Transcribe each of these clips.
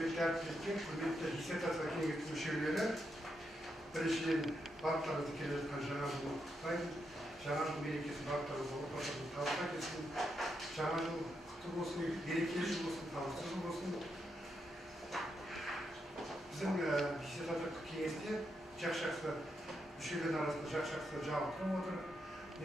құрметті әріптестер құрметті диссертация кеңесінің мүшелері біріншіден барлықтарыңызды келе жатқан жаңа жылмен құттықтаймын жаңа жыл мерекесі барлықтарыңызға отбасыңызға табыс әкелсін жаңа жыл құтты болсын берекелі жыл болсын табысты жыл болсын біздің диссертациялық кеңесте жақсы жақсы мүшелердің арасында жақсы жақсы жабықтырып отыр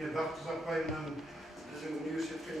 мен бақыт ұзақбаевнаның біздің университеттің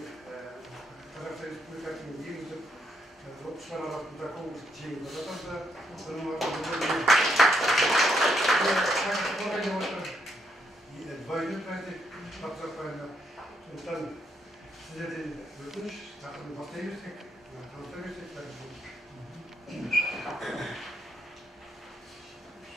қазақстан республикасының ең үздік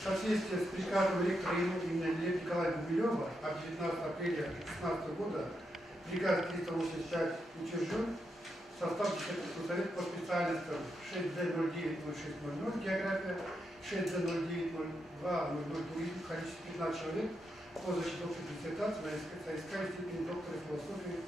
соответствии с приказом ректора имени Лев Николая Гумилева от 19 апреля 2016 года приказ 385 утвержден состав Десятого совета по специальностям 6D090600 география, 6D090200 туризм, количество 15 человек, по защите общей диссертации на соискали степени доктора философии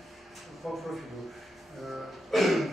по профилю. Э,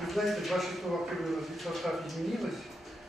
Вы знаете, 26 октября у нас весь состав изменилось.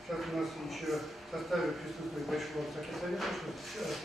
Сейчас у нас еще в составе присутствует Большого Всякий Совет, что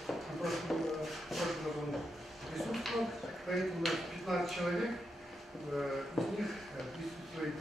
на прошлом, э, в году присутствовал, поэтому у нас 15 человек, из них э, присутствует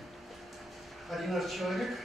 11 человек,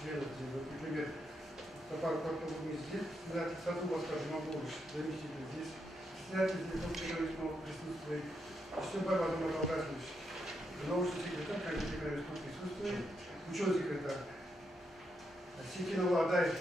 членов, например, Топар Портовый здесь, председатель Сатуба, скажем, Абович, заместитель здесь, Иванович Новых присутствует, все Бабадом Алгазович, научный секретарь, конечно, Игорь присутствует, ученый секретарь, Сикинова Адай,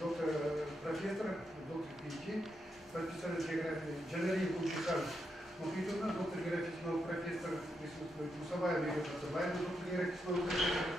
доктор, э, профессор, доктор PhD по специальности географии, Джанарин Кучихан, Мухитовна, доктор географического профессор, присутствует, Мусабаева Ирина Мусабаева, доктор географического профессора,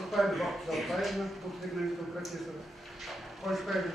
Мухтаев Бахтузалбаева, доктор экономического профессора, Павел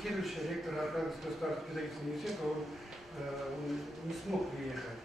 Петрович, ректор Архангельского государственного педагогического университета, он, э, он не смог приехать.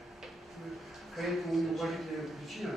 Поэтому у него уважительная причина.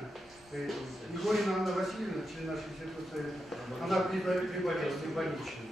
Поэтому Егорина Анна Васильевна, член нашего института совета, она приболела приболела больничной.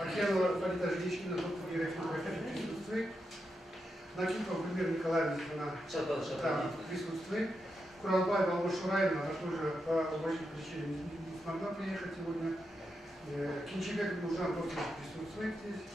Акьянова Фарида Жиличкина, доктор географии профессор, присутствует. Накипова Гульмира Николаевна, она там присутствует. Куралбаева Алма Шураевна, она тоже по уважительной причине не, смогла приехать сегодня. Э, Кинчебек Нуржан тоже присутствует здесь.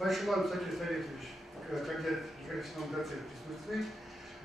Большулан Сакир Советович, кандидат географического доцент, присутствует.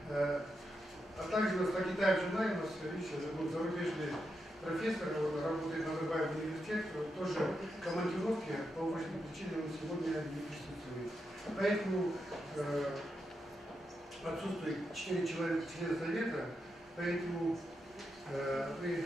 Э, А также у нас Агитаев Жена, у нас, видите, зарубежный профессор, он работает на Назарбаев университет, тоже в командировке по уважительной причине он сегодня не присутствует. Поэтому э, отсутствует 4 человека члена совета, поэтому э, вы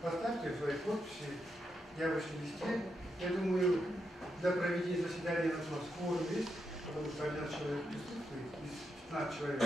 поставьте свои подписи в явочном листе. Я думаю, для проведения заседания у нас есть, потому что 11 человек присутствует, из 15 человек.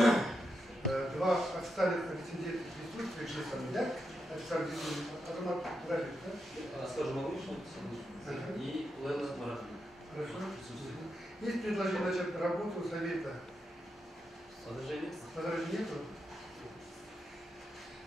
Э, Два официальных рецензентов присутствуют, же сами, да? Официальный рецензент. Азамат Куражев, да? Могу Ага. И Лейла Маратовна. Хорошо. Есть предложение начать работу совета? Возражение? Возражений нету?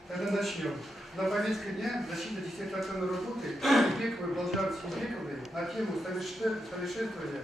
Тогда начнем. На повестке дня защита диссертационной работы Бековой Болжан Синбековой на тему соверше- совершенствования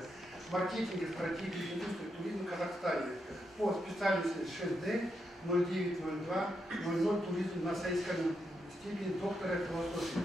маркетинга стратегии индустрии туризма в Казахстане по специальности 6D 0902 00 туризм на сайском степени доктора философии.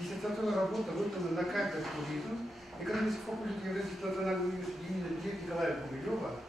Диссертационная работа выполнена на кафедре туризм, экономический факультет Евразийского национального университета имени Лев Николая Гумилева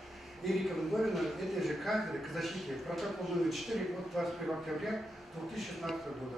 и рекомендовано этой же кафедры к защите протокол номер 4 от 21 октября 2016 года.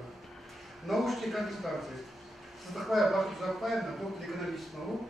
Научные консультации. Садахвая Бахту Запаевна, доктор экономических наук,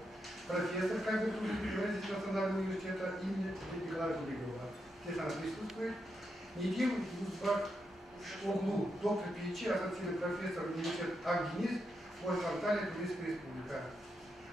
профессор кафедры Евразийского национального университета имени Лев Николая Гумилева. Здесь она присутствует. Нигим Узбак Оглу, доктор PhD, ассоциированный профессор университета Агденис, Ольга Анталия, Турецкая республика.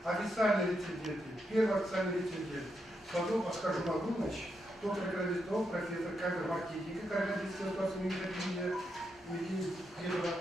Официальные рецензенты. Первый официальный рецензент. Садов Оскар Жумагулович, доктор наук, профессор кафедры маркетинга, Карагандинского университета имени Едова,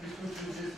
присутствует здесь.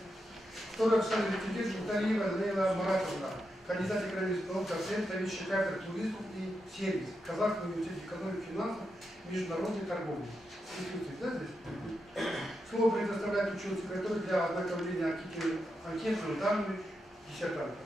Второй официальный рецензент Жуталиева Лейла Маратовна, кандидат экономических наук, доцент, заведующий кафедрой туризм и сервис, Казахского университета экономики и финансов, международной торговли. Присутствует, да, здесь? Слово предоставляет ученый секретарь для ознакомления анкетными данными диссертанта.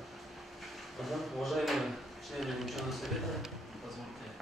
Уважаемые члены ученого совета, позвольте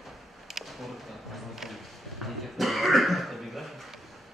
коротко ознакомить некоторые автобиографии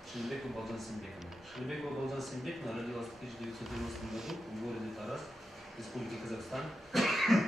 Шелебекова Балджан Симбековна. Шелебекова Балджан Симбековна родилась в 1990 году в городе Тарас, Республика Казахстан.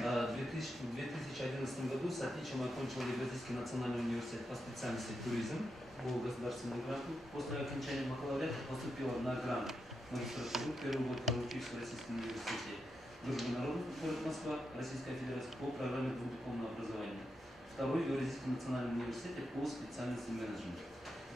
А, В 2000 в 2011 году с отличием окончила Евразийский национальный университет по специальности туризм по государственному гранту. После окончания бакалавриата поступила на грант магистратуру. Первый год проучилась в Российском университете Дружбы народов, город Москва, Российская Федерация по программе двухдипломного образования. Второй в Евразийском национальном университете по специальности менеджмент.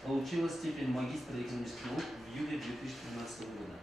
Получила степень магистра экономических наук в июле 2013 года.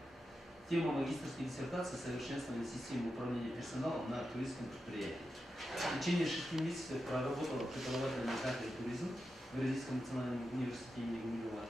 Тема магистрской диссертации «Совершенствование системы управления персоналом на туристском предприятии». В течение шести месяцев проработала преподавателем на кафедре туризм в Евразийском национальном университете имени Гумилева.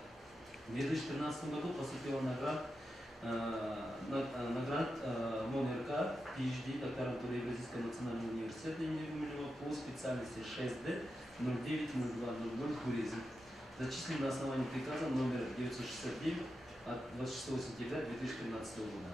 В 2013 году поступила на грант, на, на грант э, МОНРК PhD докторантура Евразийского национального университета имени Гумилева по специальности 6D 090200 туризм. Зачислен на основании приказа номер 969 от 26 сентября 2013 года.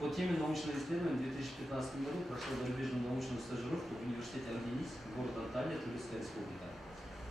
По теме научного исследования в 2015 году прошла зарубежную научную стажировку в университете Аргенис, город Анталия, Турецкая республика.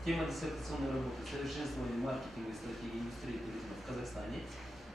Тема диссертационной работы «Совершенствование маркетинга и стратегии индустрии туризма в Казахстане».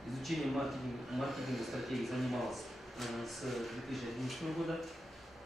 Изучением маркетинга, маркетинга стратегии занималась э, с 2011 года,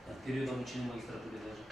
от периода обучения в магистратуре даже.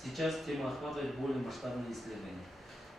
Сейчас тема охватывает более масштабные исследования.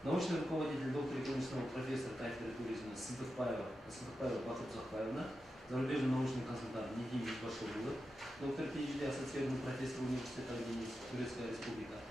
Научный руководитель, доктор экономического профессор кафедры туризма Сыдықбаева, Сыдықбаева Бахыт Захбаевна, зарубежный научный консультант Нигимис Башоглы, доктор PhD, ассоциированный профессор университета Турецкая республика.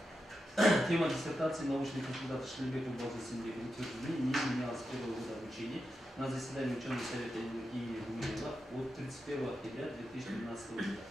Тема диссертации научный консультант Шлебеков Балжи Симбеков утверждены не менялась с первого года обучения на заседании ученого совета имени Гумилева от 31 октября 2012 года.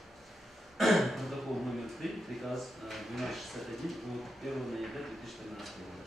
Протокол номер 3, приказ э, 1261 от 1 ноября 2013 года.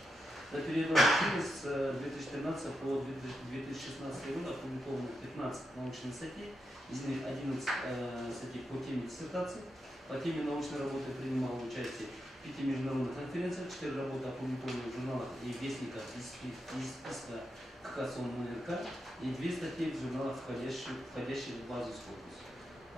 За период обучения с э, 2013 по 2016 год опубликовано 15 научных статей, из них 11 э, статей по теме диссертации. По теме научной работы принимал участие в пяти международных конференциях, 4 работы опубликованы в журналах и вестниках из, спи- из списка ККСО НРК и две статьи в журналах, входящих, входящих в базу Scopus.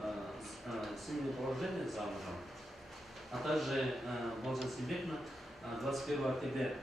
Э, с- э, Семейное положение замужем. А также э, Балжан Симбекна э, 21 октября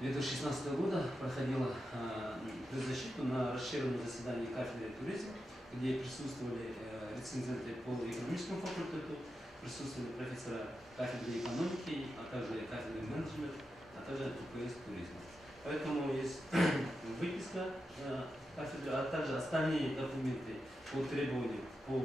2016 года проходила э, предзащиту на расширенном заседании кафедры туризма, где присутствовали э, рецензенты по экономическому факультету, присутствовали профессора кафедры экономики, а также кафедры менеджмента, а также УКС туризма. Поэтому есть выписка э, кафедры, а также остальные документы по требованию, по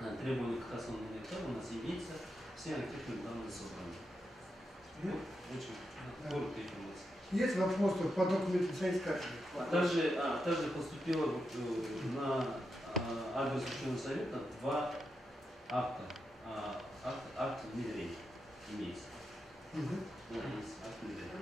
э, требованию ККСОН у нас имеется, все анкетные данные собраны. Вот, очень короткая информация. Есть вопросы по документоискателю? А также, а, также поступило э, на а, адрес ученого совета два акта. Акт, акт внедрения имеется. Мгм. Вот есть акт внедрения.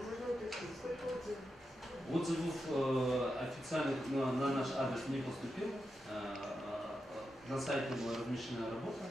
Отзывов э, официальных на, на наш адрес не поступил. Э, э, на сайте была размещена работа,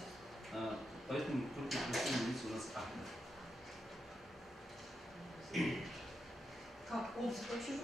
э, поэтому только просим явиться у нас акт. Как отзыв вообще?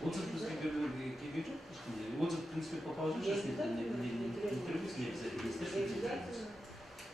Отзыв, в принципе, отзыв, в принципе, по положению сейчас не, не, не, не, не не не требуется.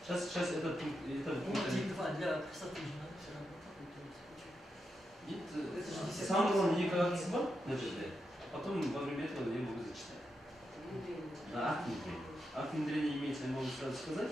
Сейчас, сейчас этот пункт, это Ну, пункт, один-два для красоты же надо все равно Это э, самое главное, не как начали, а потом во время этого я могу зачитать. Да, акт внедрения. Акт внедрения имеется, я могу сразу сказать,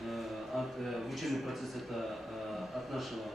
э, от, э, учебный процесс это э, от нашего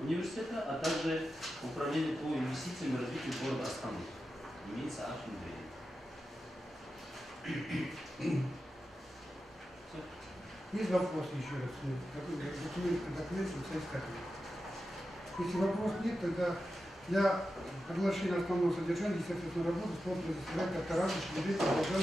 университета, а также управление по инвестициям и развитию города Астаны. Имеется акт внедрения. Есть вопросы еще раз? Документ документ соискателя? Если вопрос нет, тогда для оглашения основного содержания диссертационной работы способны заседать докторанты Шлебекова Бажан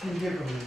Симбековны.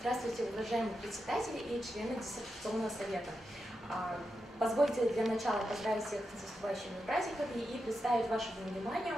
Здравствуйте, уважаемые председатели и члены диссертационного совета. А, Позвольте для начала поздравить всех с наступающими праздниками и представить вашему вниманию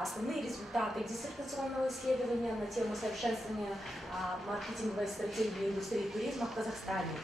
основные результаты диссертационного исследования на тему совершенствования а, маркетинговой стратегии индустрии туризма в Казахстане.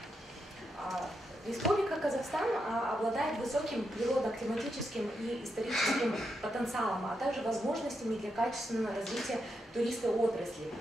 А, Республика Казахстан а, обладает высоким природно-климатическим и историческим потенциалом, а также возможностями для качественного развития туристской отрасли.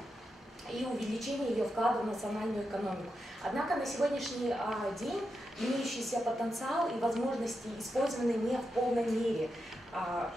и увеличения ее вклада в национальную экономику. Однако на сегодняшний а, день имеющийся потенциал и возможности использованы не в полной мере, а,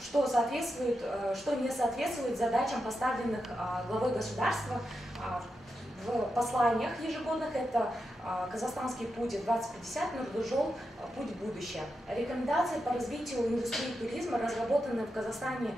что, соответствует, э, что не соответствует задачам, поставленных а, главой государства а, в посланиях ежегодных. Это а, «Казахстанский путь 2050», «Нургужол. Путь будущее». Рекомендации по развитию индустрии туризма, разработанные в Казахстане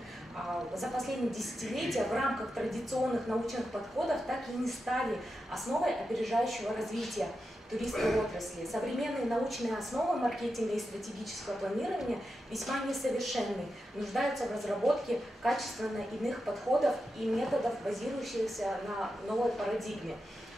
за последние десятилетия в рамках традиционных научных подходов, так и не стали основой опережающего развития туристской отрасли. Современные научные основы маркетинга и стратегического планирования весьма несовершенны, нуждаются в разработке качественно иных подходов и методов, базирующихся на новой парадигме.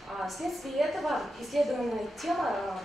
А, Вследствие этого исследуемая тема а,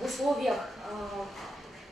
в условиях а,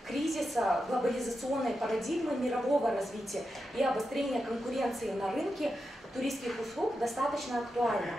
кризиса, глобализационной парадигмы мирового развития и обострения конкуренции на рынке туристских услуг достаточно актуальна.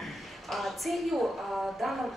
Целью данного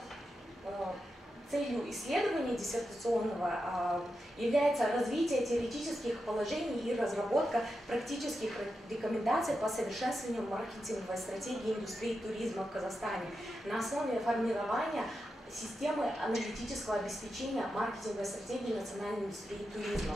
Целью исследования диссертационного а, является развитие теоретических положений и разработка практических рекомендаций по совершенствованию маркетинговой стратегии индустрии туризма в Казахстане на основе формирования системы аналитического обеспечения маркетинговой стратегии национальной индустрии туризма.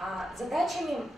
А, Задачами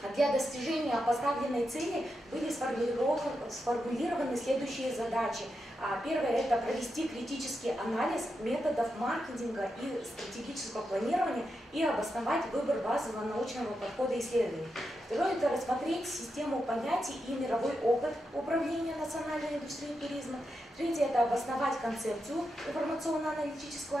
для достижения поставленной цели были сформулированы, сформулированы следующие задачи. А, Первое – это провести критический анализ методов маркетинга и стратегического планирования и обосновать выбор базового научного подхода исследований. Второе – это рассмотреть систему понятий и мировой опыт управления национальной индустрией туризма. Третье – это обосновать концепцию информационно-аналитического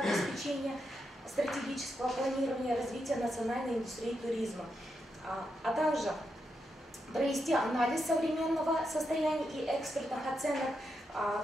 обеспечения, стратегического планирования развития национальной индустрии туризма, а, а также провести анализ современного состояния и экспертных оценок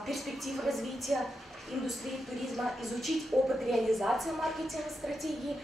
перспектив развития индустрии туризма, изучить опыт реализации маркетинговой стратегии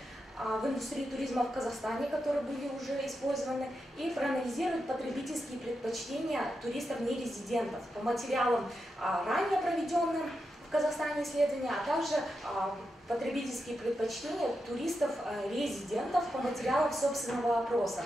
а, в индустрии туризма в Казахстане, которые были уже использованы, и проанализировать потребительские предпочтения туристов-нерезидентов по материалам а, ранее проведенным в Казахстане исследования, а также а, потребительские предпочтения туристов-резидентов по материалам собственного опроса.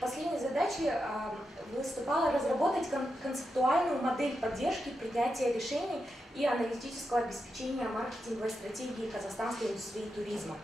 Последней задачей а, выступала разработать кон- концептуальную модель поддержки принятия решений и аналитического обеспечения маркетинговой стратегии казахстанской индустрии туризма.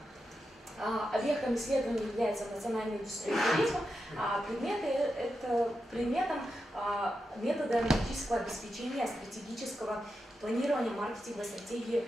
А, Объектом исследования является национальная индустрия туризма, а предметы э- это предметом а, метода аналитического обеспечения стратегического планирования маркетинговой стратегии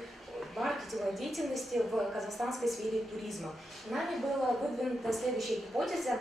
маркетинговой деятельности в казахстанской сфере туризма. Нами была выдвинута следующая гипотеза,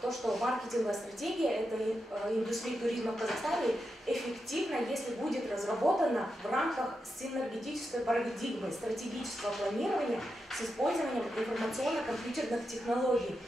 то, что маркетинговая стратегия этой э, индустрии туризма в Казахстане эффективна, если будет разработана в рамках синергетической парадигмы стратегического планирования с использованием информационно-компьютерных технологий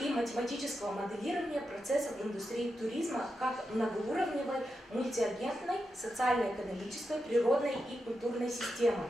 и математического моделирования процессов индустрии туризма как многоуровневой, мультиагентной, социально-экономической, природной и культурной системы.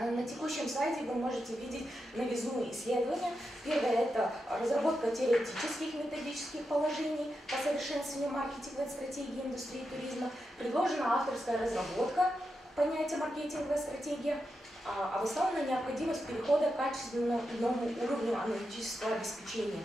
А На текущем слайде вы можете видеть новизну исследования. Первое – это разработка теоретических методических положений по совершенствованию маркетинговой стратегии индустрии туризма. Предложена авторская разработка понятия маркетинговая стратегия. А, Обоснована необходимость перехода к качественному иному уровню аналитического обеспечения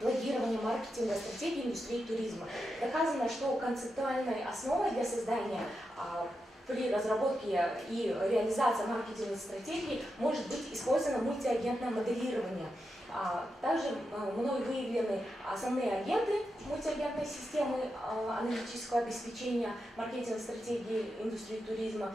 планирования маркетинговой стратегии индустрии туризма. Доказано, что концептуальной основой для создания а, при разработке и реализации маркетинговой стратегии может быть использовано мультиагентное моделирование. А, Также а, мной выявлены основные агенты мультиагентной системы а, аналитического обеспечения маркетинговой стратегии индустрии туризма.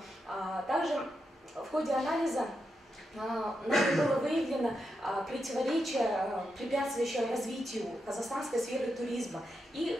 Также в ходе анализа нами было выявлено противоречие, препятствующее развитию казахстанской сферы туризма и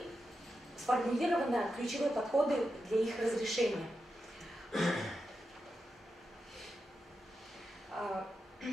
сформулированы ключевые подходы для их разрешения. А,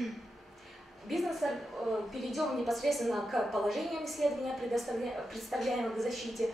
Бизнес э, перейдем непосредственно к положениям исследования, представляемых к защите.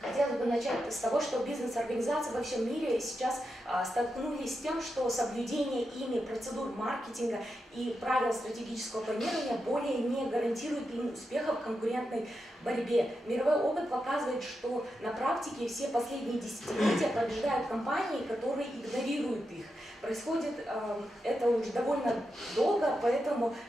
Хотелось бы начать с того, что бизнес-организации во всем мире сейчас а, столкнулись с тем, что соблюдение ими процедур маркетинга и правил стратегического планирования более не гарантирует им успеха в конкурентной борьбе. Мировой опыт показывает, что на практике все последние десятилетия побеждают компании, которые игнорируют их. Происходит э, это уже довольно долго, поэтому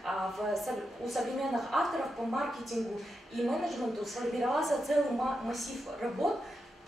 а, у современных авторов по маркетингу и менеджменту сформировался целый ма- массив работ,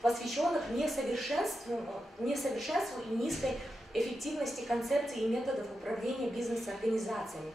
посвященных несовершенству, несовершенству и низкой эффективности концепций и методов управления бизнес-организациями.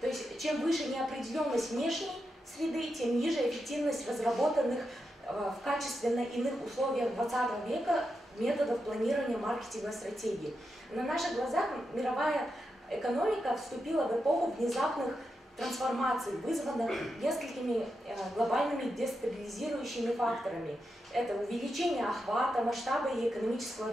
То есть чем выше неопределенность внешней среды, тем ниже эффективность разработанных э, в качественно иных условиях 20 века методов планирования маркетинговой стратегии. На наших глазах мировая экономика вступила в эпоху внезапных трансформаций, вызванных несколькими э, глобальными дестабилизирующими факторами. Это увеличение охвата, масштаба и экономического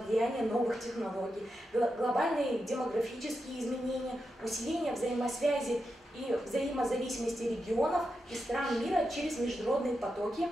влияния новых технологий, глобальные демографические изменения, усиление взаимосвязи и взаимозависимости регионов и стран мира через международные потоки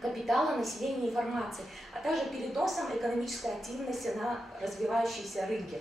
капитала, населения информации, а также переносом экономической активности на развивающиеся рынки.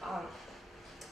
А,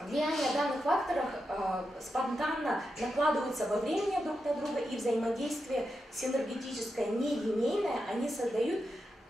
влияние данных факторов э, спонтанно накладываются во времени друг на друга и взаимодействие синергетическое, нелинейное, они создают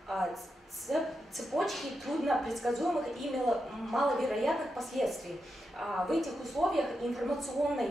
э, цепочки трудно предсказуемых и маловероятных последствий. В этих условиях информационной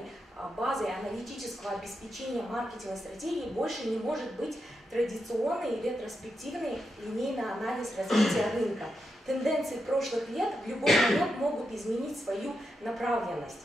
базой аналитического обеспечения маркетинговой стратегии больше не может быть традиционный ретроспективный линейный анализ развития рынка тенденции прошлых лет в любой момент могут изменить свою направленность.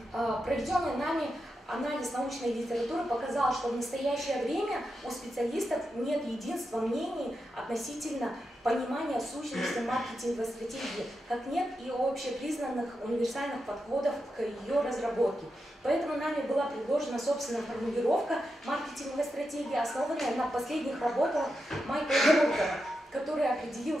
А, проведенный нами анализ научной литературы показал, что в настоящее время у специалистов нет единства мнений относительно понимания сущности маркетинговой стратегии, как нет и общепризнанных универсальных подходов к ее разработке. Поэтому нами была предложена собственная формулировка маркетинговой стратегии, основанная на последних работах Майкла Уолтера, который определил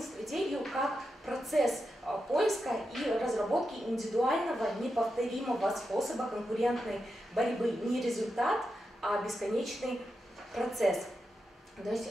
стратегию как процесс а, поиска и разработки индивидуального, неповторимого способа конкурентной борьбы. Не результат, а бесконечный процесс. То есть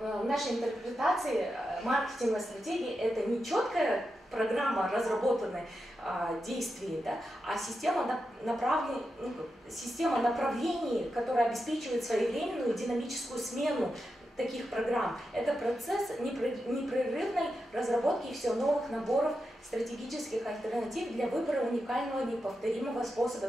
в нашей интерпретации э, маркетинговой стратегии это не четкая программа разработанной а, действий, да, а система, направлен, ну, система направлений, которая обеспечивает своевременную динамическую смену таких программ. Это процесс непрерывной разработки все новых наборов стратегических альтернатив для выбора уникального неповторимого способа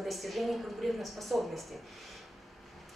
достижения конкурентоспособности.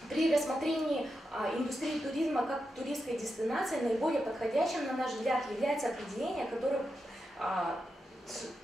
При рассмотрении а, индустрии туризма как туристской дестинации наиболее подходящим, на наш взгляд, является определение, которое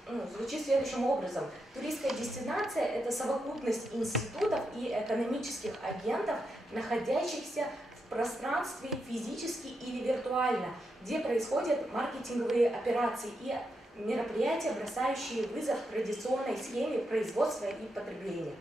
ну, звучит следующим образом. Туристская дестинация – это совокупность институтов и экономических агентов, находящихся пространстве физически или виртуально, где происходят маркетинговые операции и мероприятия, бросающие вызов традиционной схеме производства и потребления.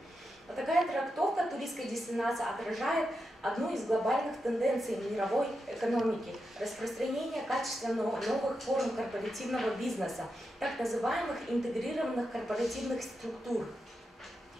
Вот такая трактовка туристской дестинации отражает одну из глобальных тенденций мировой экономики – распространение качественно новых форм корпоративного бизнеса, так называемых интегрированных корпоративных структур.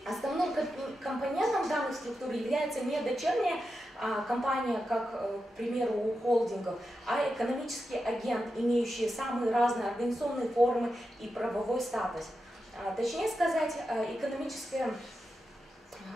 Основным компонентом данных структур является не дочерняя а, компания, как, э, к примеру, у холдингов, а экономический агент, имеющий самые разные организационные формы и правовой статус. А, точнее сказать, э, экономическая,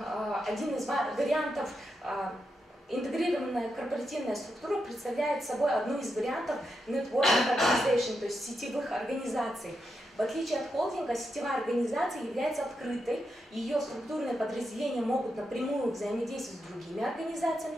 а, один из вариантов интегрированная корпоративная структура представляет собой одну из вариантов networking organization, то есть сетевых организаций. В отличие от холдинга, сетевая организация является открытой, ее структурные подразделения могут напрямую взаимодействовать с другими организациями,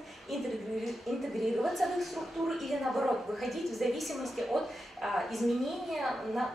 интегрироваться в их структуру или наоборот, выходить в зависимости от а, изменения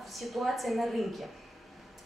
ситуации на рынке.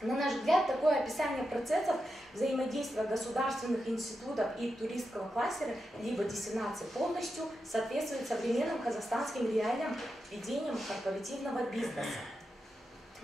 На наш взгляд, такое описание процессов взаимодействия государственных институтов и туристского кластера, либо дестинации полностью соответствует современным казахстанским реалиям ведением корпоративного бизнеса.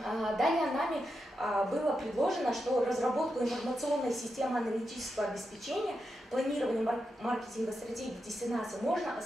А, далее нами а, было предложено, что разработку информационной системы аналитического обеспечения, планирование маркетинга стратегии дестинации можно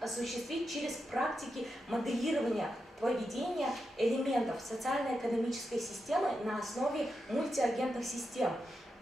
осуществить через практики моделирования поведения элементов социально-экономической системы на основе мультиагентных систем.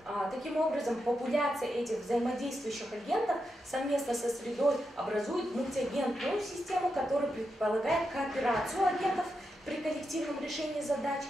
А, таким образом, популяция этих взаимодействующих агентов совместно со средой образует мультиагентную систему, которая предполагает кооперацию агентов – при коллективном решении задач.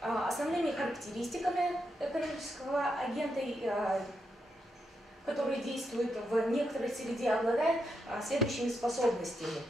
А, основными характеристиками экономического агента, а, который действует в некоторой среде, обладает следующими способностями.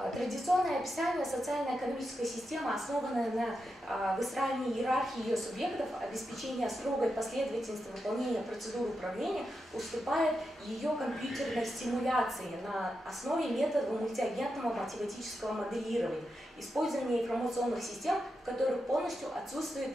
А, Традиционное описание социально-экономической системы, основанное на а, выстраивании иерархии ее субъектов, обеспечения строгой последовательности выполнения процедур управления, уступает ее компьютерной стимуляции на основе метода мультиагентного математического моделирования, использования информационных систем, в которых полностью отсутствует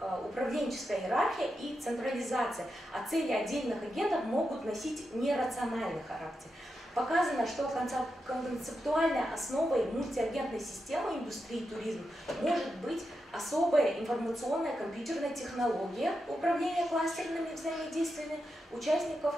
а, управленческая иерархия и централизация, а цели отдельных агентов могут носить нерациональный характер. Показано, что концеп- концептуальной основой мультиагентной системы индустрии туризма может быть особая информационная компьютерная технология управления кластерными взаимодействиями участников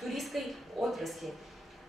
туристской отрасли.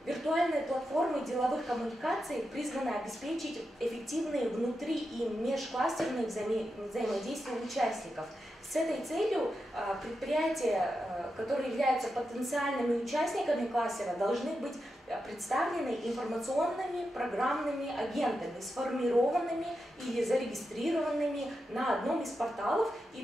Виртуальные платформы деловых коммуникаций призваны обеспечить эффективные внутри и межкластерные взаимо- взаимодействия участников. С этой целью а, предприятия, а, которые являются потенциальными участниками кластера, должны быть а, представлены информационными программными агентами, сформированными или зарегистрированными на одном из порталов и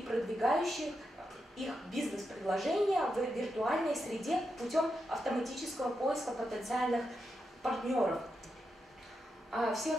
продвигающих их бизнес-предложения в виртуальной среде путем автоматического поиска потенциальных партнеров. Всех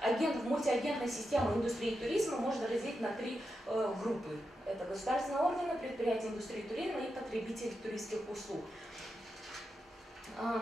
агентов мультиагентной системы индустрии туризма можно разделить на три э, группы. Это государственные органы, предприятия индустрии туризма и потребители туристских услуг. Э,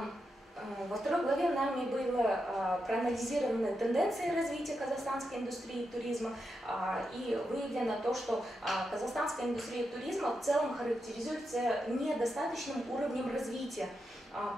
Во второй главе нами были а, проанализированы тенденции развития казахстанской индустрии туризма а, и выявлено то, что а, казахстанская индустрия туризма в целом характеризуется недостаточным уровнем развития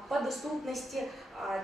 по доступности,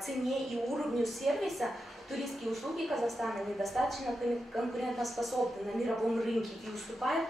цене и уровню сервиса туристские услуги Казахстана недостаточно кон- конкурентоспособны на мировом рынке и уступают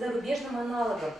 зарубежным аналогам.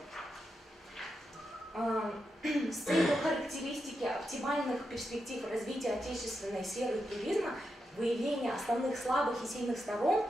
А, С целью характеристики оптимальных перспектив развития отечественной сферы туризма, выявления основных слабых и сильных сторон,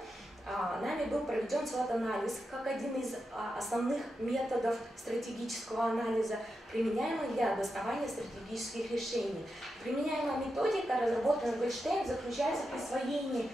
а, нами был проведен SWOT-анализ как один из а, основных методов стратегического анализа, применяемый для обоснования стратегических решений. Применяемая методика, разработанная Гольштейн, заключается в присвоении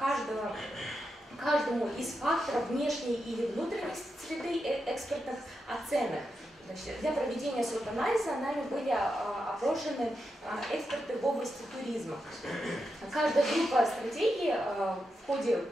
каждого каждому из факторов внешней или внутренней среды э- экспертных оценок. Значит, для проведения SWOT-анализа нами были а, опрошены а, эксперты в области туризма. Каждая группа стратегии а, в ходе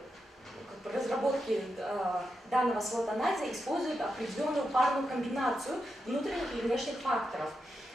как бы, разработки а, данного SWOT-анализа использует определенную парную комбинацию внутренних и внешних факторов.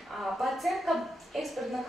А, По оценкам экспертных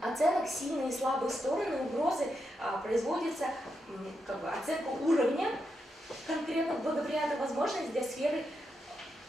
оценок сильные и слабые стороны угрозы а, производится как бы, оценка уровня конкретно благодаря этой возможности для сферы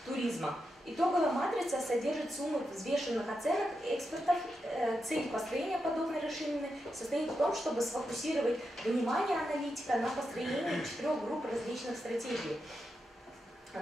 туризма. Итоговая матрица содержит сумму взвешенных оценок экспертов. Э, Цель построения подобной расширенной состоит в том, чтобы сфокусировать внимание аналитика на построении четырех групп различных стратегий.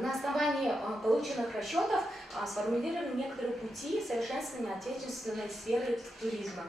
На основании э, полученных расчетов а, сформулированы некоторые пути совершенствования отечественной сферы туризма.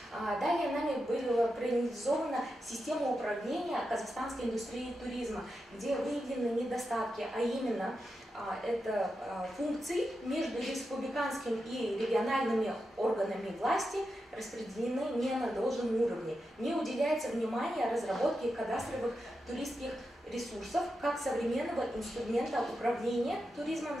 А, Далее нами была проанализована система управления казахстанской индустрией туризма, где выявлены недостатки, а именно а, это функции между республиканским и региональными органами власти распределены не на должном уровне. Не уделяется внимания разработке кадастровых туристских ресурсов как современного инструмента управления туризмом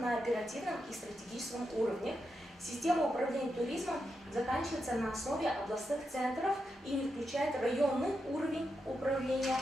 на оперативном и стратегическом уровне. Система управления туризмом заканчивается на основе областных центров и не включает районный уровень управления.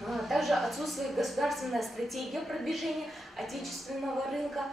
А, Также отсутствует государственная стратегия продвижения отечественного рынка,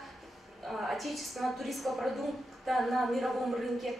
а, отечественного туристского продукта на мировом рынке.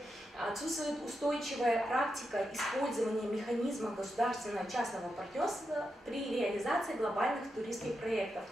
Отсутствует устойчивая практика использования механизма государственного частного партнерства при реализации глобальных туристских проектов.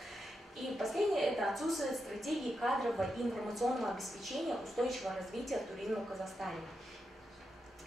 И последнее – это отсутствует стратегии кадрового и информационного обеспечения устойчивого развития туризма в Казахстане.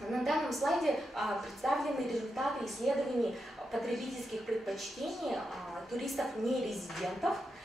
На данном слайде а, представлены результаты исследований потребительских предпочтений а, туристов-нерезидентов а,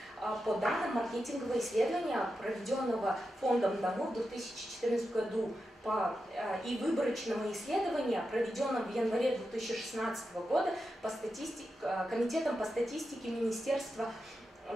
по данным маркетингового исследования, проведенного фондом ДАМУ в 2014 году по, а, и выборочного исследования, проведенного в январе 2016 года по статисти- а, Комитетом по статистике Министерства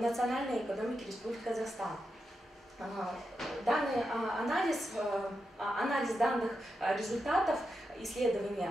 национальной экономики Республики Казахстан. А, Данный а, анализ, а, а, анализ данных а, результатов исследования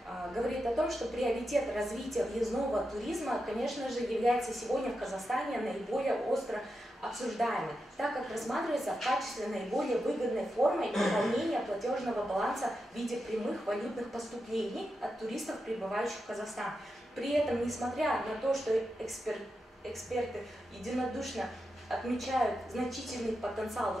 говорит о том, что приоритет развития въездного туризма, конечно же, является сегодня в Казахстане наиболее остро обсуждаемы, так как рассматривается в качестве наиболее выгодной формой пополнения платежного баланса в виде прямых валютных поступлений от туристов, прибывающих в Казахстан. При этом, несмотря на то, что эксперт, эксперты единодушно отмечают значительный потенциал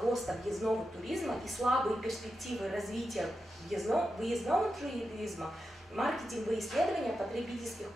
роста въездного туризма и слабые перспективы развития въездного, выездного туризма, маркетинговые исследования потребительских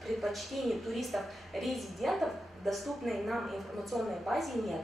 предпочтений туристов-резидентов доступной нам информационной базе нет.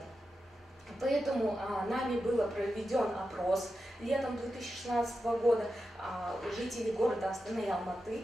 Поэтому а, нами был проведен опрос летом 2016 года а, жителей города Астаны и Алматы.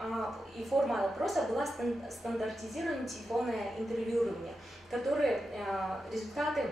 А, и форма опроса была стандартизированное телефонное интервьюирование, которые а, результаты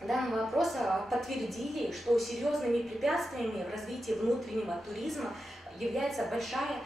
данного вопроса подтвердили, что серьезными препятствиями в развитии внутреннего туризма является большая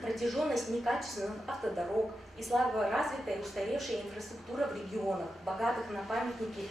протяженность некачественных автодорог и слабо развитая и устаревшая инфраструктура в регионах, богатых на памятники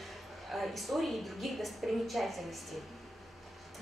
э, истории и других достопримечательностей.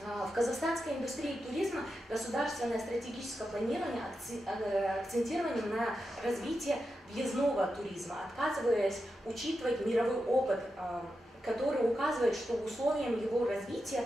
Э, в казахстанской индустрии туризма государственное стратегическое планирование э, акцентировано на развитие въездного туризма, отказываясь учитывать мировой опыт который указывает, что условием его развития,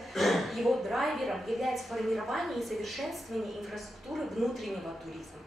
его драйвером является формирование и совершенствование инфраструктуры внутреннего туризма.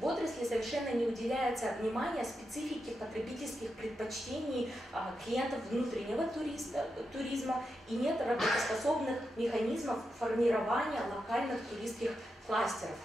В отрасли совершенно не уделяется внимания специфике потребительских предпочтений а, клиентов внутреннего туриста, туризма и нет работоспособных механизмов формирования локальных туристских кластеров.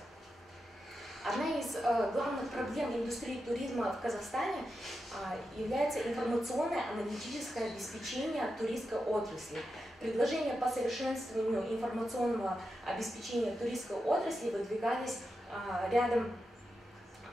Одна из э, главных проблем индустрии туризма в Казахстане э, является информационное аналитическое обеспечение туристской отрасли. Предложения по совершенствованию информационного обеспечения туристской отрасли выдвигались э, рядом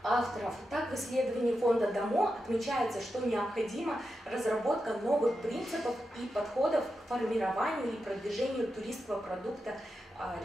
авторов. Так, в исследовании фонда ДАМО отмечается, что необходима разработка новых принципов и подходов к формированию и продвижению туристского продукта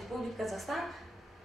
Республики Казахстан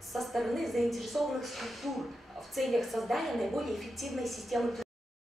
со стороны заинтересованных структур в целях создания наиболее эффективной системы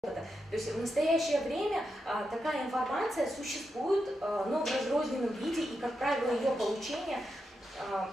опыта. То есть в настоящее время а, такая информация существует, а, но в разрозненном виде, и, как правило, ее получение а,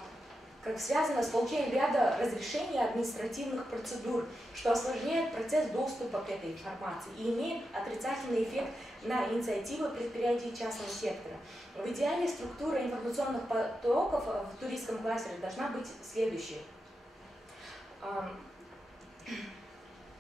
как связано с получением ряда разрешений административных процедур, что осложняет процесс доступа к этой информации и имеет отрицательный эффект на инициативы предприятий частного сектора. В идеале структура информационных потоков в туристском кластере должна быть следующей.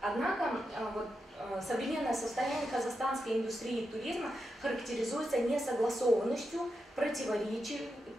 Однако вот, Э, современное состояние казахстанской индустрии туризма характеризуется несогласованностью,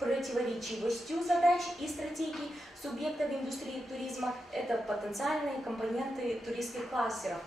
противоречивостью задач и стратегий субъектов индустрии туризма. Это потенциальные компоненты туристских кластеров,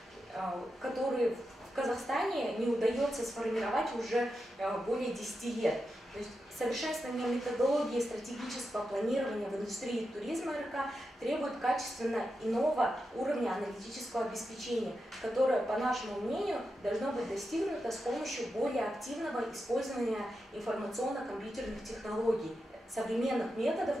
э, которые в Казахстане не удается сформировать уже э, более 10 лет. То есть совершенствование методологии стратегического планирования в индустрии туризма РК требует качественно иного уровня аналитического обеспечения, которое, по нашему мнению, должно быть достигнуто с помощью более активного использования информационно-компьютерных технологий, современных методов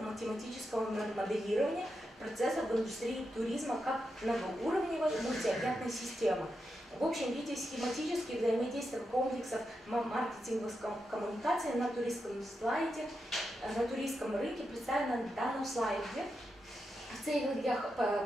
математического моделирования процессов в индустрии туризма как многоуровневой мультиагентной системы. В общем виде схематически взаимодействие комплексов маркетинговой коммуникации на туристском слайде, на туристском рынке представлено на данном слайде. В целях для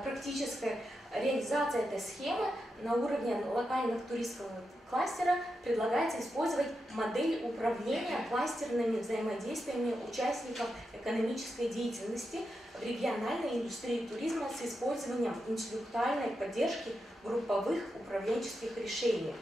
практической реализации этой схемы на уровне локальных туристского кластера предлагается использовать модель управления кластерными взаимодействиями участников экономической деятельности в региональной индустрии туризма с использованием интеллектуальной поддержки групповых управленческих решений.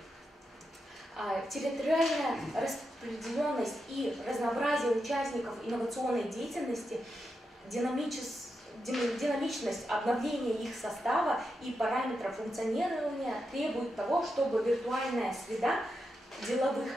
А, территориальная распределенность и разнообразие участников инновационной деятельности, динамичность обновления их состава и параметров функционирования требуют того, чтобы виртуальная среда деловых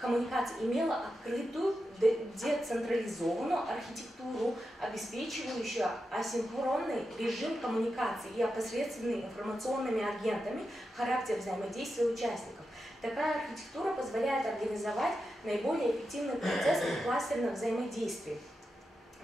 коммуникаций имела открытую, децентрализованную архитектуру, обеспечивающую асинхронный режим коммуникации и опосредственными информационными агентами характер взаимодействия участников. Такая архитектура позволяет организовать наиболее эффективный процесс кластерных взаимодействий.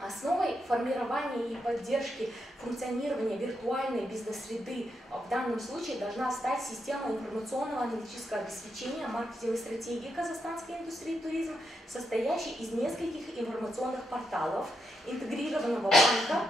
Основой формирования и поддержки функционирования виртуальной бизнес-среды в данном случае должна стать система информационного аналитического обеспечения маркетинговой стратегии казахстанской индустрии туризма, состоящей из нескольких информационных порталов, интегрированного банка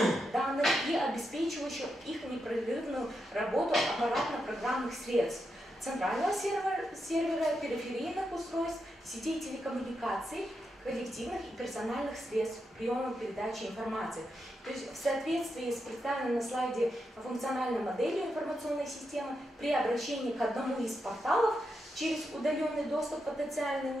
данных и обеспечивающих их непрерывную работу аппаратно-программных средств. центрального сервера, сервера, периферийных устройств, сетей телекоммуникаций, коллективных и персональных средств приема передачи информации. То есть в соответствии с представленной на слайде функциональной моделью информационной системы при обращении к одному из порталов через удаленный доступ потенциальные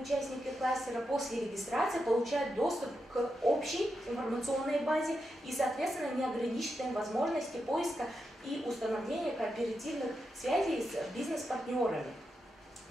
участники кластера после регистрации получают доступ к общей информационной базе и, соответственно, неограниченные возможности поиска и установления кооперативных связей с бизнес-партнерами.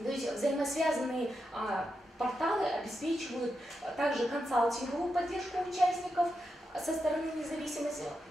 То есть взаимосвязанные а, порталы обеспечивают также консалтинговую поддержку участников со стороны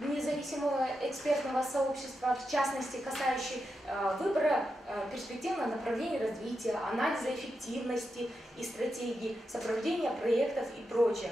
независимого экспертного сообщества, в частности, касающей э, выбора э, перспективного направления развития, анализа эффективности и стратегии, сопровождения проектов и прочее.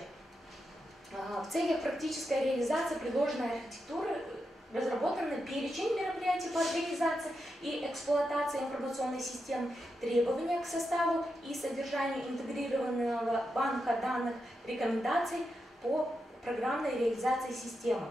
В целях практической реализации предложенной архитектуры э, разработан перечень мероприятий по организации и эксплуатации информационной системы, требования к составу и содержанию интегрированного банка данных, рекомендаций по программной реализации системы.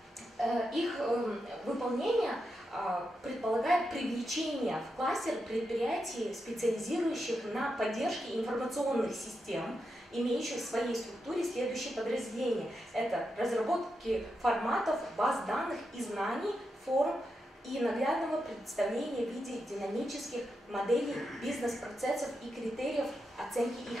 Э, Их эм, выполнение а, предполагает привлечение в кластер предприятий, специализирующих на поддержке информационных систем, имеющих в своей структуре следующие подразделения. Это разработки форматов, баз данных и знаний, форм и наглядного представления в виде динамических моделей бизнес-процессов и критериев оценки их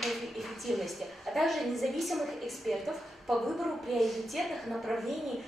эффе- эффективности, а также независимых экспертов по выбору приоритетных направлений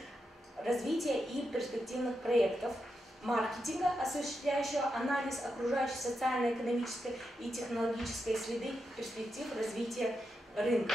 развития и перспективных проектов, маркетинга, осуществляющего анализ окружающей социально-экономической и технологической среды перспектив развития рынка.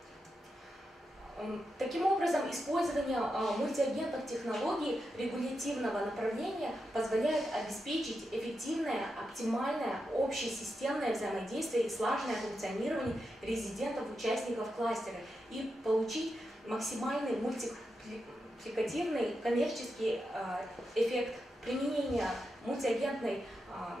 Таким образом, использование а, мультиагентных технологий регулятивного направления позволяет обеспечить эффективное, оптимальное, общесистемное взаимодействие и слаженное функционирование резидентов-участников кластера и получить максимальный мультипликативный коммерческий а, эффект применения мультиагентной а,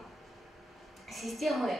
системы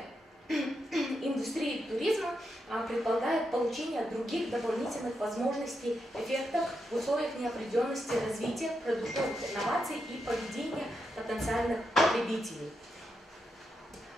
индустрии туризма а, предполагает получение других дополнительных возможностей, эффектов в условиях неопределенности развития продуктовых инноваций и поведения потенциальных потребителей.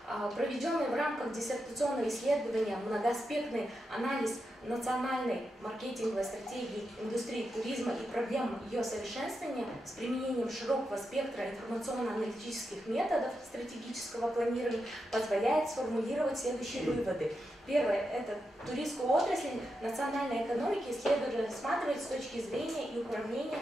А, Проведенный в рамках диссертационного исследования многоаспектный анализ национальной маркетинговой стратегии индустрии туризма и проблем ее совершенствования с применением широкого спектра информационно-аналитических методов стратегического планирования позволяет сформулировать следующие выводы. Первое – это туристскую отрасль национальной экономики следует рассматривать с точки зрения и управления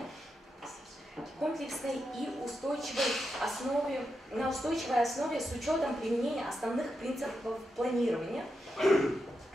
комплексной и устойчивой основе, на устойчивой основе с учетом применения основных принципов планирования.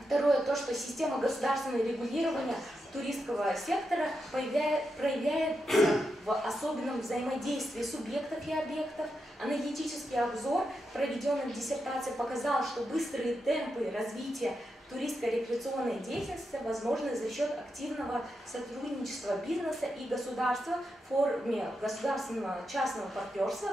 Второе, то, что система государственного регулирования туристского сектора появляет, проявляется в особенном взаимодействии субъектов и объектов. Аналитический обзор, проведенный в диссертации, показал, что быстрые темпы развития туристско-рекреационной деятельности возможны за счет активного сотрудничества бизнеса и государства в форме государственного частного партнерства,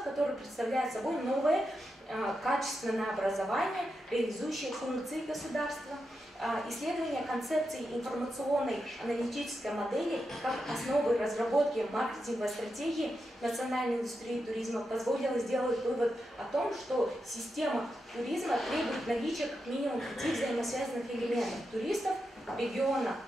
которое представляет собой новое э, качественное образование, реализующее функции государства. А, Исследование концепции информационной аналитической модели как основы разработки маркетинговой стратегии национальной индустрии туризма позволило сделать вывод о том, что система туризма требует наличия как минимум пяти взаимосвязанных элементов туристов, региона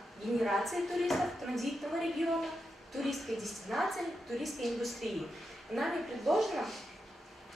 генерации туристов, транзитного региона, туристской дестинации, туристской индустрии. Нами предложено,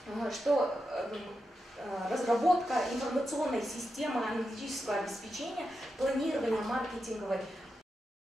э, что э, разработка информационной системы аналитического обеспечения, планирование маркетинговой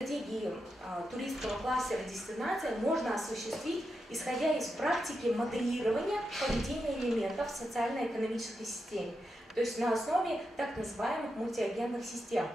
стратегии э, туристского кластера дестинации можно осуществить, исходя из практики моделирования поведения элементов в социально-экономической системе, то есть на основе так называемых мультиагентных систем.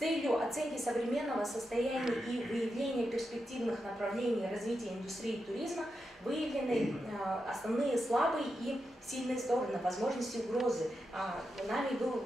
Целью оценки современного состояния и выявления перспективных направлений развития индустрии туризма выявлены э, основные слабые и сильные стороны, возможности угрозы. А, Нами был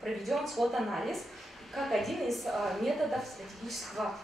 проведен свод-анализ как один из э, методов стратегического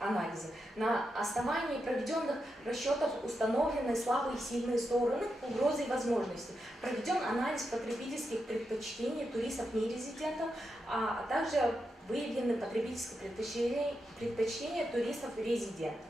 анализа. На основании проведенных расчетов установлены слабые и сильные стороны, угрозы и возможности. Проведен анализ потребительских предпочтений туристов-нерезидентов, а также выявлены потребительские предпочтения, предпочтения туристов-резидентов.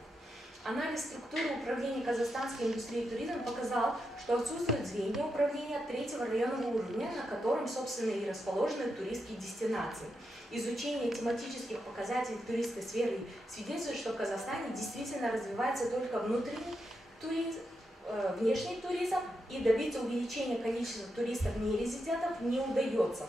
Анализ структуры управления казахстанской индустрией туризма показал, что отсутствует звенья управления третьего районного уровня, на котором, собственно, и расположены туристские дестинации. Изучение тематических показателей туристской сферы свидетельствует, что в Казахстане действительно развивается только внутренний туризм, э, внешний туризм, и добиться увеличения количества туристов не резидентов не удается.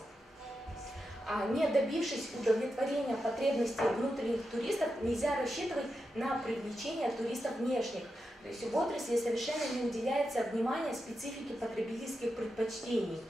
А не добившись удовлетворения потребностей внутренних туристов, нельзя рассчитывать на привлечение туристов внешних. То есть в отрасли совершенно не уделяется внимания специфике потребительских предпочтений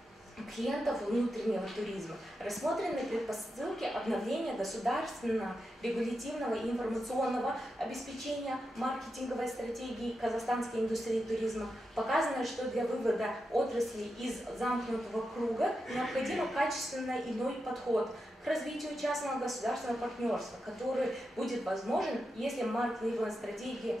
клиентов внутреннего туризма. Рассмотрены предпосылки обновления государственного, регулятивного и информационного обеспечения маркетинговой стратегии казахстанской индустрии туризма. Показано, что для вывода отрасли из замкнутого круга необходимо качественно иной подход к развитию частного государственного партнерства, который будет возможен, если маркетинговая стратегия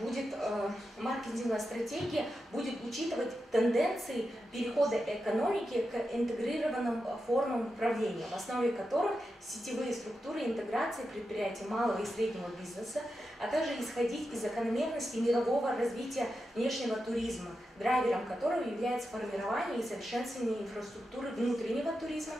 будет э, маркетинговая стратегия будет учитывать тенденции перехода экономики к интегрированным формам управления, в основе которых сетевые структуры интеграции предприятий малого и среднего бизнеса, а также исходить из закономерности мирового развития внешнего туризма, драйвером которого является формирование и совершенствование инфраструктуры внутреннего туризма,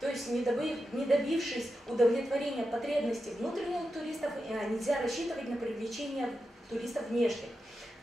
то есть не, добыв, не добившись удовлетворения потребностей внутренних туристов, э, нельзя рассчитывать на привлечение туристов внешних.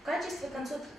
В качестве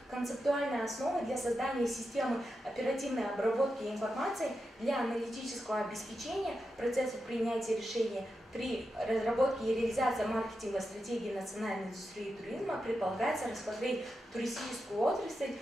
концептуальной основы для создания системы оперативной обработки информации для аналитического обеспечения процессов принятия решений при разработке и реализации маркетинговой стратегии национальной индустрии туризма предполагается рассмотреть туристическую отрасль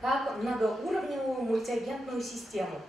как многоуровневую мультиагентную систему.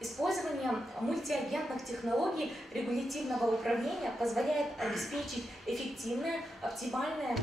Использование мультиагентных технологий регулятивного управления позволяет обеспечить эффективное, оптимальное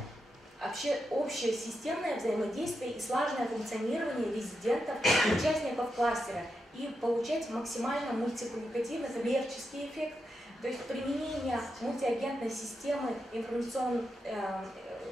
вообще общее системное взаимодействие и слаженное функционирование резидентов участников кластера и получать максимально мультипликативный коммерческий эффект. То есть применение мультиагентной системы информационной э,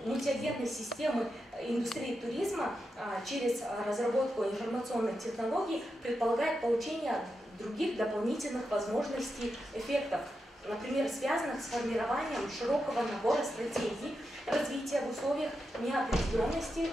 мультиагентной системы индустрии туризма а, через разработку информационных технологий предполагает получение других дополнительных возможностей эффектов, например, связанных с формированием широкого набора стратегий развития в условиях неопределенности,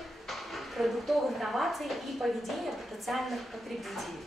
продуктовых инноваций и поведения потенциальных потребителей.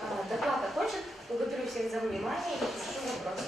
А, доклад окончен. Благодарю всех за внимание и прошу вопросы.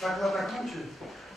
Доклад окончен.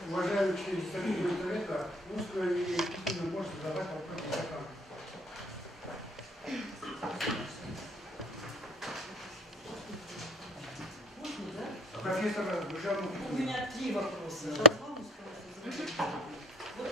Уважающие представители интернета, устно и письменно можете задать вопрос декану. Можно, да? Профессор Жан У меня три вопроса. Вот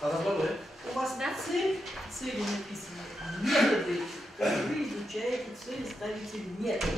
А разборы? у вас цель, цели написаны, методы. Вы изучаете цели, ставите методы.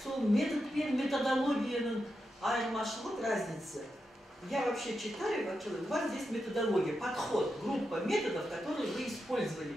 Сол метод, методология, а маршрут разница. Я вообще читаю, у вас здесь методология, подход, группа методов, которые вы использовали.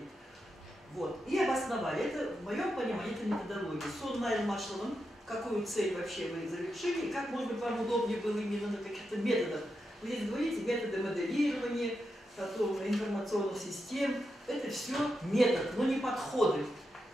Вот. И обосновали. Это, в моем понимании, это методология. Сон Найл Маршалом, какую цель вообще вы завершили, и как, может быть, вам удобнее было именно на каких-то методах. Вы здесь говорите методы моделирования, потом информационных систем. Это все метод, но не подходы.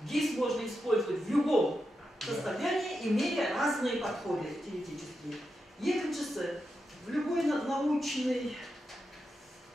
ГИС можно использовать в любом состоянии, имея разные подходы теоретические. Екіншісі, в любой научной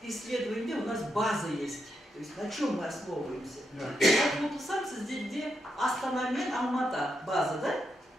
исследовании у нас база есть. То есть на чем мы основываемся. Да. Вот вот сам здесь где Астанамен Алмата, база, да?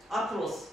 Опрос.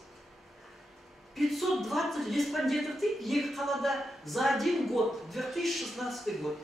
520 респондентов екі қалада за один год, 2016 год.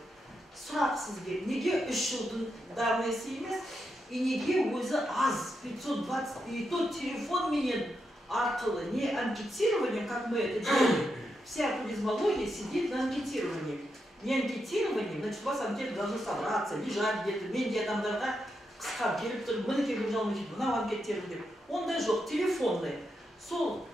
сұрақ сізге. Неге үш жылдың давности емес и неге өзі аз? 520 и то телефон менен арқылы не анкетирование как мы это делаем вся туризмология сидит на анкетировании. Не анкетирование значит у вас анкеты должны собраться лежать где то менде адамдарға қысқа беріп тұрып мінекей гүлжан мынау анкеттедім деп ондай жоқ телефонный сол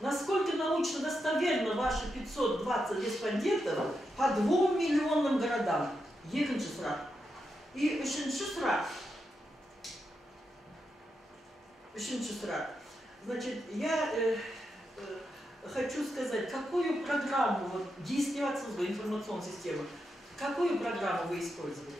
насколько научно достоверно ваши 520 респондентов по двум миллионным городам екінші сұрақ и үшінші сұрақ үшінші сұрақ значит я э, э, хочу сказать какую программу вот действительно информационной системы какую программу вы использовали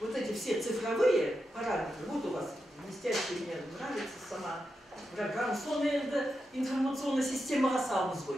вот эти все цифровые параметры вот у вас блестящие мне нравится сама программа информационная система Росалмзой.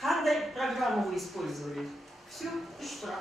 Каждой программу вы использовали. Все, штраф.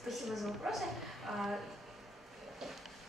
Спасибо за вопросы. А,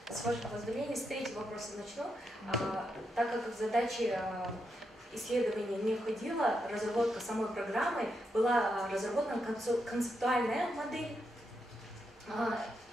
С вашего позволения, с третьего вопроса начну. А, Так как в задачи а, исследования не входила разработка самой программы, была разработана концептуальная модель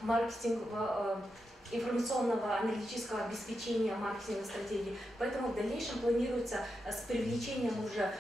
маркетингового, а, информационного аналитического обеспечения маркетинговой стратегии. Поэтому в дальнейшем планируется а, с привлечением уже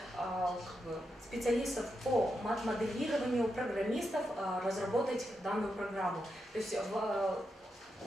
бы, специалистов по мат-моделированию, программистов разработать данную программу. То есть в,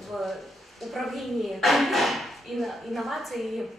в управлении инно- инновацией и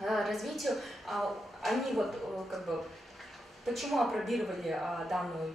э, развитию а, они вот э, как бы почему опробировали а, данную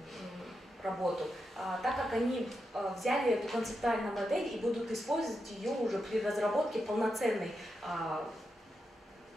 работу? А, Так как они а, взяли эту концептуальную модель и будут использовать ее уже при разработке полноценной а,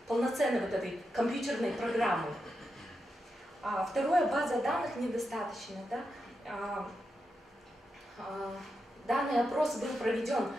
полноценной вот этой компьютерной программы. Второе, база данных недостаточно. Да? Данный опрос был проведен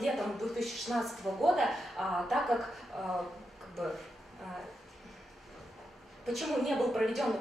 летом 2016 года, так как, как бы, почему не был проведен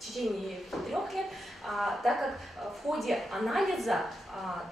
в, течение трех лет, А, так как в ходе анализа, а,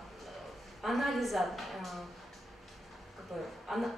анализа а, как бы, ана-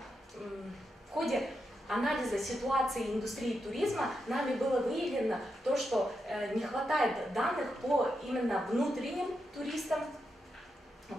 в ходе анализа ситуации индустрии туризма нами было выявлено то, что э, не хватает данных по именно внутренним туристам,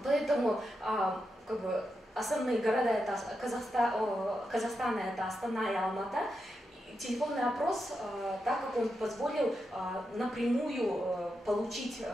поэтому а, как бы основные города это Ас- Казахста- о, Казахстана это Астана и Алмата. Телефонный опрос, э, так как он позволил э, напрямую э, получить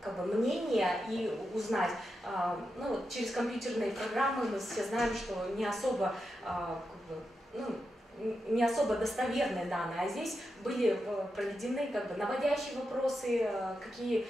как бы мнение и узнать, ну через компьютерные программы мы все знаем, что не особо как бы, ну, не особо достоверные данные, а здесь были проведены как бы наводящие вопросы, какие,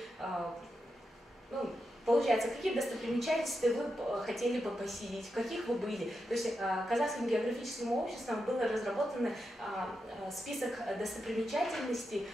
ну, получается, какие достопримечательности вы хотели бы посетить, каких вы были. То есть э, Казахским географическим обществом был разработан э, э, список достопримечательностей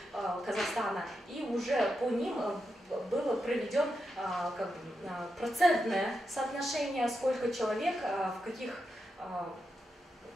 Казахстана, и уже по ним было проведен как бы, процентное соотношение, сколько человек в каких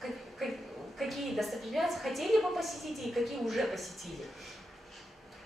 как- как- какие достопримечательности хотели бы посетить и какие уже посетили.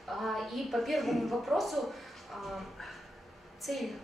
А, И по первому вопросу а, цель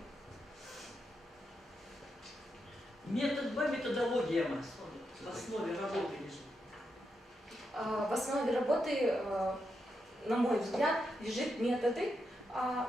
Метод Б, методология в основе работы лежит. А, В основе работы, э, на мой взгляд, лежит методы, а,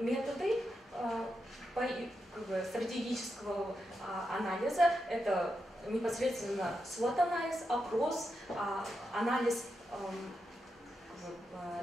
методы а, как бы, стратегического а, анализа. Это непосредственно SWOT-анализ, опрос, а, анализ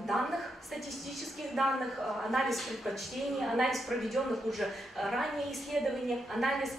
данных, статистических данных, э, анализ предпочтений, анализ проведенных уже э, ранее исследований, анализ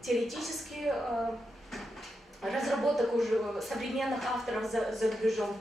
теоретически э, разработок уже современных авторов за, за рубежом.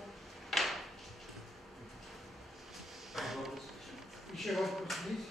Еще вопрос есть?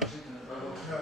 Да.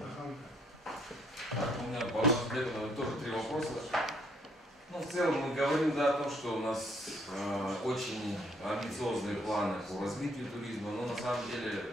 Ага. Так, у меня тоже три вопроса. Ну, в целом мы говорим да, о том, что у нас э, очень амбициозные планы по развитию туризма, но на самом деле э,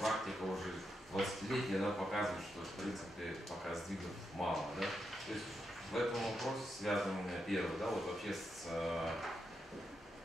практика уже 20-летняя, она показывает, что в принципе пока сдвигов мало. Да? То есть в этом вопросе связано у меня первое, да, вот вообще с э,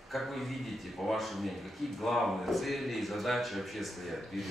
как вы видите, по вашему мнению, какие главные цели и задачи вообще стоят перед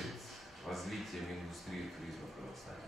развитием индустрии туризма в Казахстане?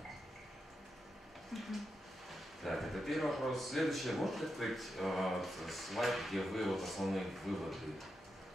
Так, это первый вопрос. Следующий, можете открыть э, слайд, где вы вот основные выводы,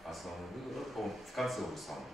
основные выводы, вот, в конце уже самое.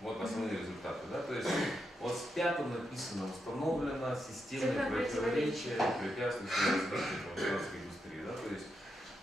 Вот основные результаты, да, то есть вот с пятым написано, установлена системное противоречие, препятствующее развитию казахстанской индустрии, да, то есть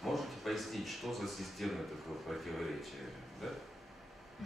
можете пояснить, что за системное такое противоречие, да?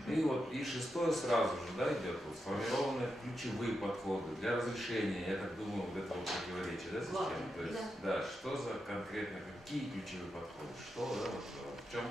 И вот и шестое сразу же, да, идет вот сформированы ключевые подходы для разрешения, я так думаю, вот этого противоречия, да, системы. То есть, да. что за конкретно, какие ключевые подходы, что, да, вот э, в чем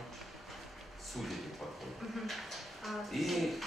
суть этих подходов. А, И,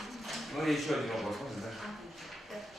ну и еще один вопрос, можно, да?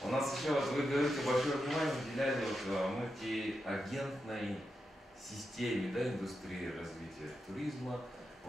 У нас еще, вот вы говорите, большое внимание уделяли вот э, мультиагентной системе, да, индустрии развития туризма.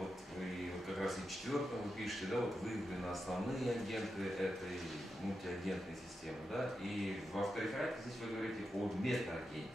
Вот вы вот как раз и в четвертом вы пишете, да, вот выявлены основные агенты этой мультиагентной системы, да, и во вторых здесь вы говорите о метаагенте.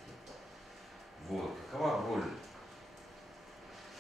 Вот, какова роль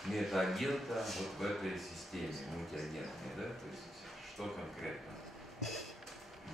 метаагента вот в этой системе мультиагентной, да, то есть что конкретно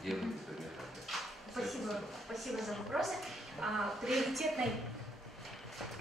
делает этот метаагент? Спасибо, спасибо за вопросы. А, приоритетной,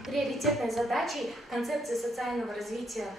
приоритетной задачей концепции социального развития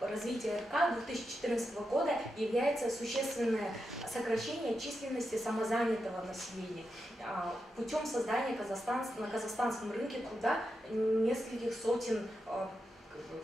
развития РК 2014 года является существенное сокращение численности самозанятого населения а, путем создания Казахстан, на казахстанском рынке труда нескольких сотен а,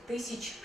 тысяч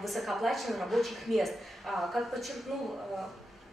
высокооплачиваемых рабочих мест. А, Как подчеркнул а,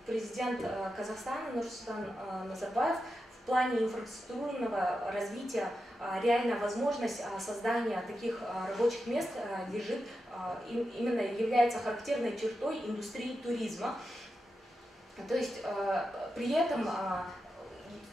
президент Казахстана Нурсултан Назарбаев, в плане инфраструктурного развития а, реальная возможность создания таких рабочих мест лежит, именно является характерной чертой индустрии туризма. То есть а, при этом а,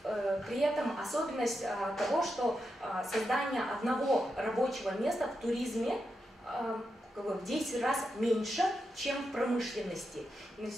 э, при этом особенность а, того, что а, создание одного рабочего места в туризме а, в 10 раз меньше, чем в промышленности.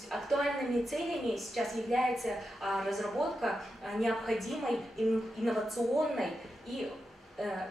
Актуальными целями сейчас является а, разработка а, необходимой ин- инновационной и э,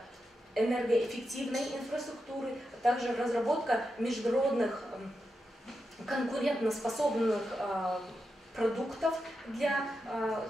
энергоэффективной инфраструктуры, также разработка международных м, конкурентоспособных а, продуктов для, а,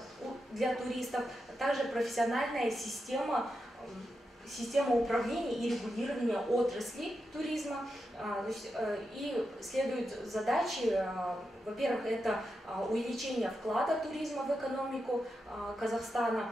для туристов, также профессиональная система м, система управления и регулирования отрасли туризма. А, э, И следуют задачи, а, во-первых, это а, увеличение вклада туризма в экономику а, Казахстана,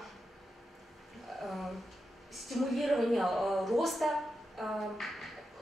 стимулирование э, роста, э,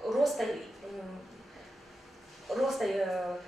роста, э, роста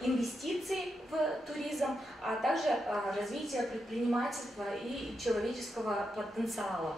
инвестиций в туризм, а также развитие предпринимательства и человеческого потенциала.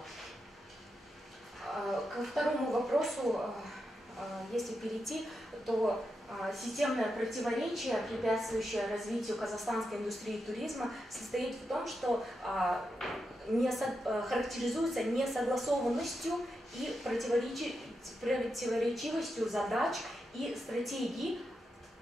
Ко второму вопросу, если перейти, то системное противоречие, препятствующее развитию казахстанской индустрии туризма, состоит в том, что а, не а, характеризуется несогласованностью и противоречи- противоречивостью задач и стратегий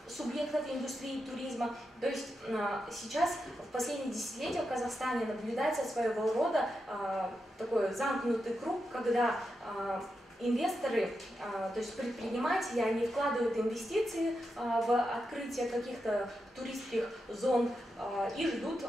субъектов индустрии туризма. То есть а, сейчас в последние десятилетия в Казахстане наблюдается своего рода а, такой замкнутый круг, когда а, инвесторы, а, то есть предприниматели, они вкладывают инвестиции а, в открытие каких-то туристских зон а, и ждут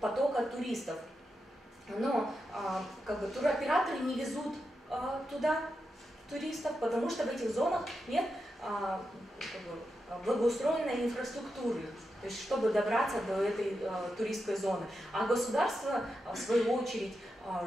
потока туристов. Но как бы туроператоры не везут туда туристов, потому что в этих зонах нет как бы, благоустроенной инфраструктуры, то есть чтобы добраться до этой туристской зоны. А государство, в свою очередь,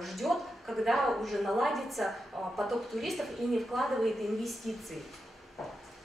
ждет, когда уже наладится а, поток туристов и не вкладывает инвестиции.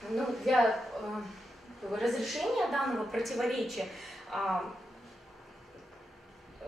Ну, для а, бы разрешения данного противоречия, а,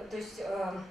то есть а,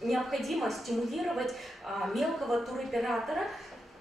необходимо стимулировать а, мелкого туроператора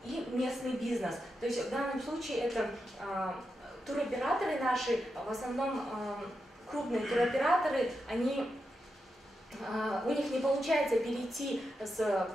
и местный бизнес. То есть в данном случае это а, туроператоры наши, в основном а, крупные туроператоры, они а, у них не получается перейти с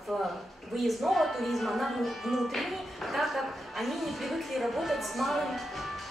выездного туризма на вну- внутренний, так как они не привыкли работать с малым,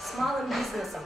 с малым бизнесом.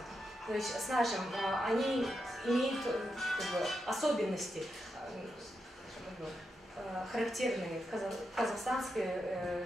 То есть с нашим, а, они имеют э, особенности э, характерные каза- казахстанской, э,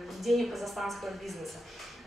казахстанского бизнеса.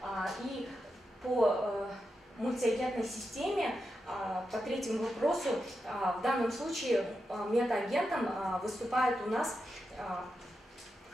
А, И по мультиагентной системе а, по третьему вопросу, а, в данном случае а, метаагентом а, выступает у нас а,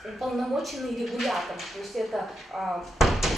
уполномоченный регулятор, то есть это а,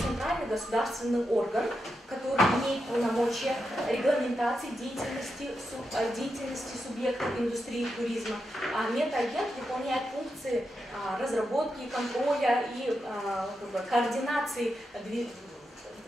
центральный государственный орган, который имеет полномочия регламентации деятельности, а, деятельности субъектов индустрии туризма, а метаагент выполняет функции а, разработки, контроля и а, координации,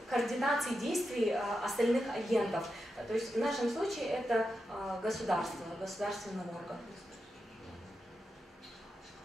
координации действий а, остальных агентов. То есть в нашем случае это а, государство, государственный орган.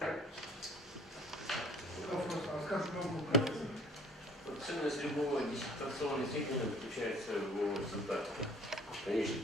А Ценность любого диссертационного исследования заключается в его результате. Конечно.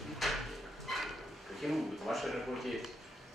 Каким в вашей работе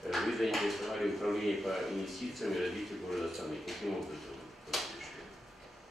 э, вы заинтересовали управление по инвестициям и развитию города страны? Каким образом? вы это решили?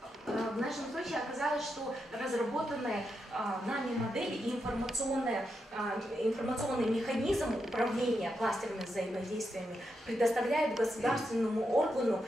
А, в нашем случае оказалось, что разработанная а, нами модель и а, информационный механизм управления кластерными взаимодействиями предоставляет государственному органу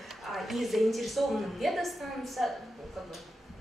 и заинтересованным ведомствам ну,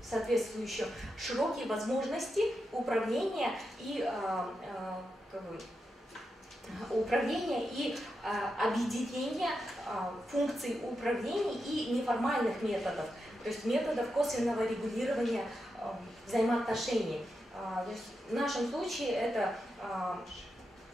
соответствующим широкие возможности управления и как управления и а, объединения а, функций управления и неформальных методов, то есть методов косвенного регулирования а, взаимоотношений. А, в нашем случае это а,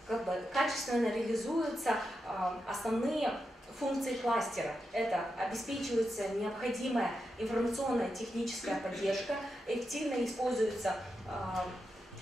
как бы качественно реализуются а, основные функции кластера. Это обеспечивается необходимая информационная техническая поддержка, эффективно используются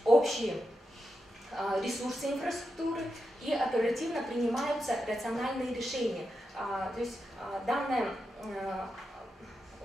общие ресурсы инфраструктуры и оперативно принимаются рациональные решения. То есть данное э,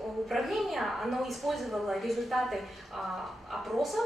управление, оно использовало результаты а, опроса,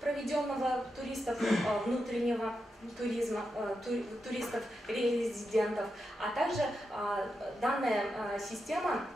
проведенного туристов а, внутреннего туризма, ту- туристов-резидентов, а также а, данная а, система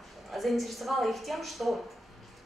заинтересовала их тем, что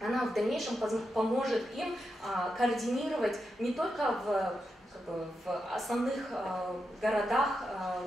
она в дальнейшем поможет им а, координировать не только в, как бы, в основных а, городах а,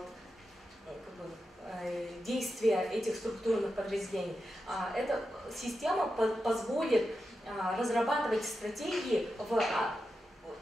действия этих структурных подразделений. А, Эта система по- позволит а, разрабатывать стратегии в а,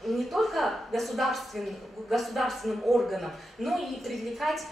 не только государственным, государственным органам, но и привлекать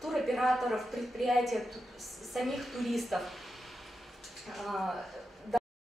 туроператоров, предприятия, самих туристов.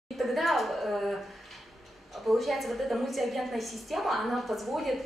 И тогда э, получается вот эта мультиагентная система, она позволит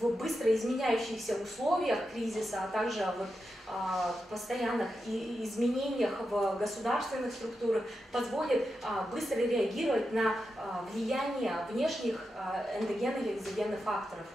в быстро изменяющихся условиях кризиса, а также вот, а, постоянных и- изменениях в государственных структурах позволит а, быстро реагировать на а, влияние внешних а, эндогенных и экзогенных факторов.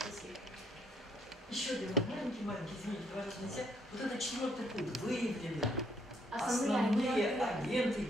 Спасибо. Еще один маленький, маленький, извините, пожалуйста, нельзя. Вот это четвертый пункт. Выявлены Основные основные агенты. агенты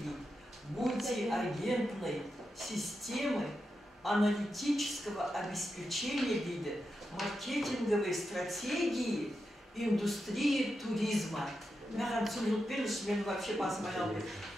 мультиагентной системы аналитического обеспечения вида маркетинговой стратегии индустрии туризма. Мярам Цугилпельевич мне вообще посмотрел.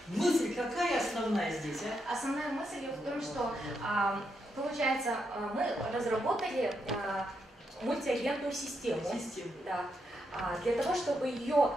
Мысль какая основная здесь, а? Основная мысль в том, что а, получается а, мы разработали а, мультиагентную систему. Система. Да. Для того, чтобы ее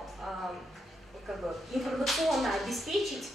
как бы, информационно обеспечить,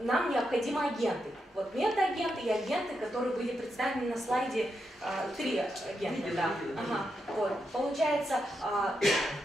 нам необходимы агенты. Вот метаагенты и агенты, которые были представлены на слайде, а, три агента, Видела, да. Ага. Вот. Получается, а,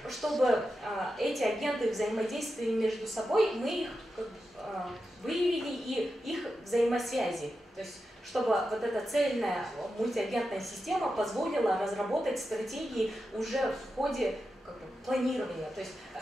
чтобы а, эти агенты взаимодействовали между собой, мы их как а, выявили и их взаимосвязи. То есть чтобы вот эта цельная мультиагентная система позволила разработать стратегии уже в ходе как бы, планирования. То есть э,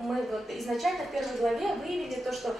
мы вот изначально в первой главе выявили то, что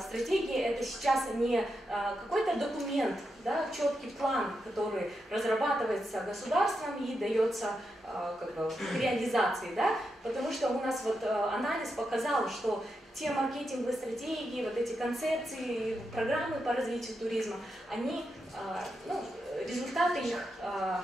стратегия это сейчас не а, какой-то документ, да, четкий план, который разрабатывается государством и дается а, как бы, к реализации, да, потому что у нас вот а, анализ показал, что те маркетинговые стратегии, вот эти концепции, программы по развитию туризма, они, а, ну, результаты их а,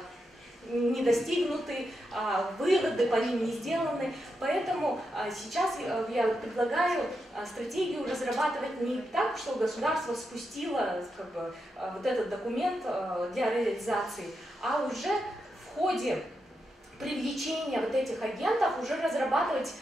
не достигнуты, а, выводы по ним не сделаны. Поэтому а, сейчас э, я предлагаю а, стратегию разрабатывать не так, что государство спустило как бы, вот этот документ для реализации, а уже в ходе привлечения вот этих агентов уже разрабатывать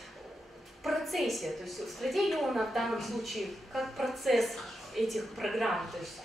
в процессе, то есть стратегию она в данном случае как процесс этих программ, то есть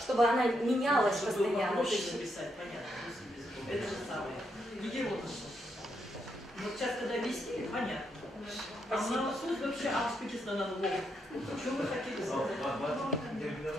чтобы она менялась постоянно. то Это же самое. Нигеротно. Вот сейчас, когда вести, понятно. А на суд вообще Аспикисна на Львов. Что вы хотели сказать?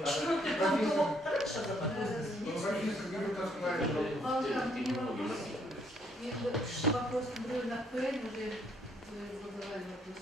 Четвертый пункт его раньше запомнил. Ровесник берет основная Ладно, у меня вопрос. На ПН, уже задавали вопрос.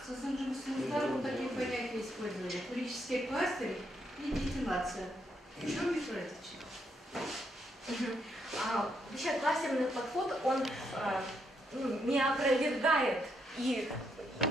С Союзным государством такие понятия использовали. Турические кластеры и детонация. В чем их различие? А, Вообще кластерный подход, он а, ну, не опровергает и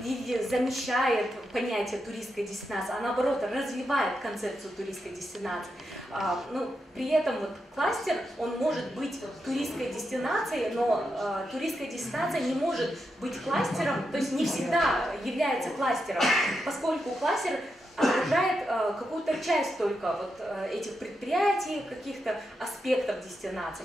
или замещает понятие туристской дестинации, а наоборот развивает концепцию туристской дестинации. А, ну, при этом вот кластер, он может быть туристской дестинацией, но туристская дестинация не может быть кластером, то есть не всегда является кластером, поскольку кластер отражает э, какую-то часть только вот э, этих предприятий, каких-то аспектов дестинации.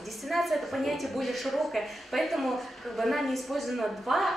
Дестинация это понятие более широкое, поэтому как бы нами использовано два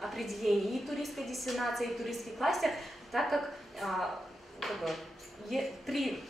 э, определения, и туристская дестинация, и туристский кластер, так как, как бы, три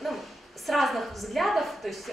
ну, с разных взглядов, то есть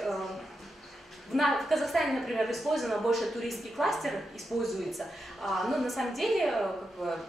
в, в Казахстане, например, использовано больше туристский кластер, используется, а, но на самом деле как бы,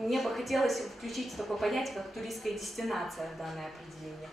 мне бы хотелось включить такое понятие, как туристская дестинация в данное определение.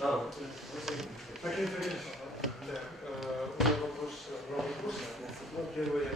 Да, Таким да, э, у меня вопрос на вопрос. Ну, первое,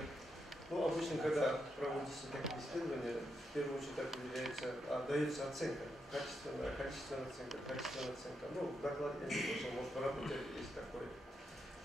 ну, обычно, когда проводятся такие исследования, в первую очередь определяется, отдается оценка, качественная, количественная оценка, качественная оценка. Ну, в докладе я не слышал, может, в работе есть такое.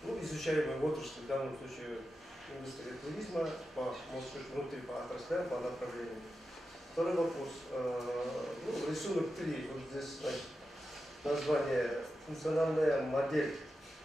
Ну, изучаемая отрасль, в данном случае индустрия туризма, по, быть, внутри по отраслям, по направлениям. Второй вопрос. Э, ну, рисунок 3, вот здесь значит, название «Функциональная модель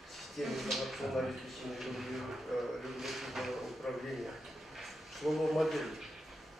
системы информационного обеспечения регулятивного управления». Слово «модель».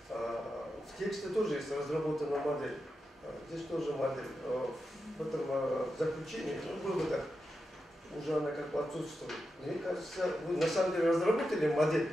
А, В тексте тоже есть разработана модель. А, Здесь тоже модель. А, В этом заключении, ну, было бы так, уже она как бы отсутствует. Мне кажется, вы на самом деле разработали модель,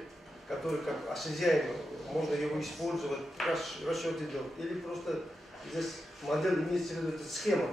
которая как осязаема, можно его использовать, расч- расчеты делать, или просто здесь модель имеется в виду, это схема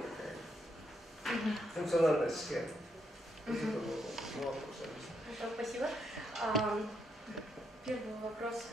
какая функциональная схема. Мгм. это был мой вопрос. Хорошо, спасибо. А, Первый вопрос.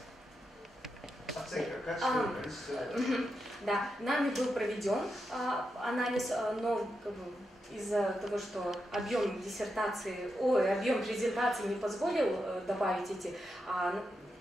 Оценка качества, А. количества. Да, нами был проведен а, анализ, а, но как бы, из-за того, что объем диссертации, ой, объем презентации не позволил э, добавить эти, а,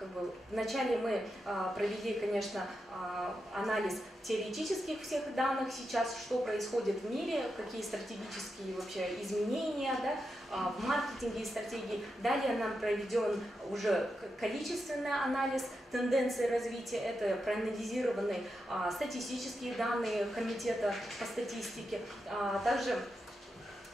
как бы, вначале мы а, провели, конечно, а, анализ теоретических всех данных сейчас, что происходит в мире, какие стратегические вообще изменения да, а, в маркетинге и стратегии. Далее нам проведен уже количественный анализ тенденции развития, это проанализированные а, статистические данные комитета по статистике, а, также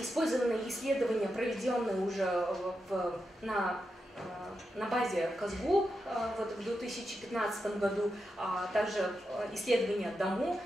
использованы исследования, проведенные уже в- на, а, на базе КАЗГУ а, вот, в 2015 году, а также а, исследования ДАМУ,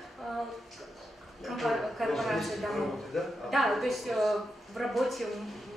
корпорации ДАМУ. Да? А, Да, то есть э, в работе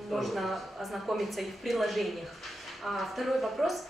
можно ознакомиться и в приложениях. А, второй вопрос.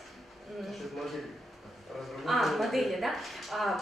Модели. а, модели, да? А,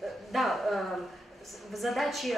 э, да, э, задачи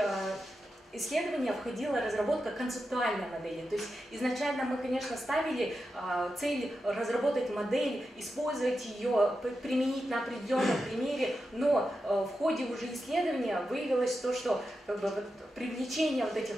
э, исследования входила разработка концептуальной модели. То есть изначально мы, конечно, ставили а, цель разработать модель, использовать ее, применить на определенном примере, но э, в ходе уже исследования выявилось то, что как бы, вот привлечение вот этих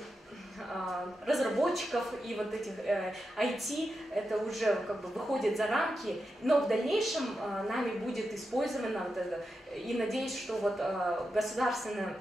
а, разработчиков и вот этих э, IT, это уже как бы выходит за рамки, но в дальнейшем э, нами будет использовано вот это, и надеюсь, что вот э, государственное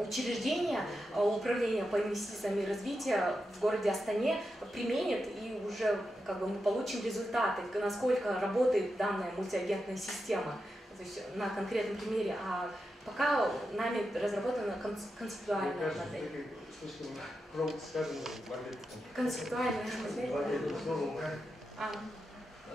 учреждение э, управления по инвестициям и развитию в городе Астане применит и уже как бы мы получим результаты, насколько работает данная мультиагентная система, то есть на конкретном примере, а пока нами разработана Мне концептуальная кажется, модель. такие слишком громко сказано модель. Концептуальная модель. Модель, слово модель. А,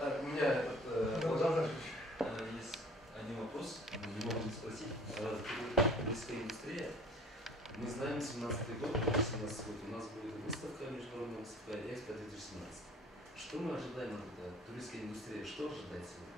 А, У меня э, вот, да. э, есть один вопрос, не могу спросить. Э, Туристская индустрия. Мы знаем 17 год, 17 год у нас будет выставка, международная выставка Экспо 2017. Что мы ожидаем от этой туристской индустрии? Что ожидать сегодня?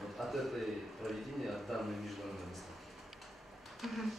Вот от этой проведения, от данной международной выставки.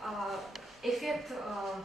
А, Эффект, а,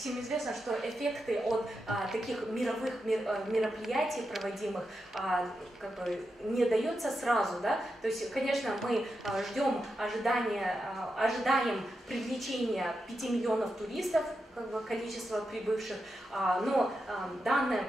всем известно, что эффекты от а, таких мировых мер- а, мероприятий проводимых а, как бы не дается сразу, да. То есть, конечно, мы а, ждем ожидания, а, ожидаем привлечения 5 миллионов туристов, как бы количество прибывших, а, но а, данное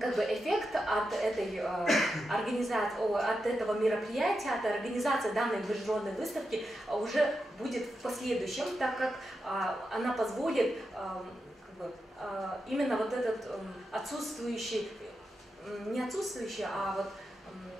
как бы эффект от этой организации, от этого мероприятия, от организации данной международной выставки уже будет в последующем, так как а, она позволит а, как бы, а, именно вот этот м, отсутствующий не отсутствующие, а вот, м,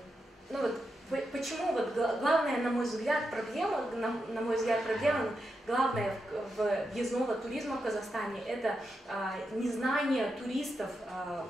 ну вот, по- почему вот гла- главная, на мой взгляд, проблема, на, на мой взгляд, проблема главная в въездного туризма в Казахстане, это а, незнание туристов а,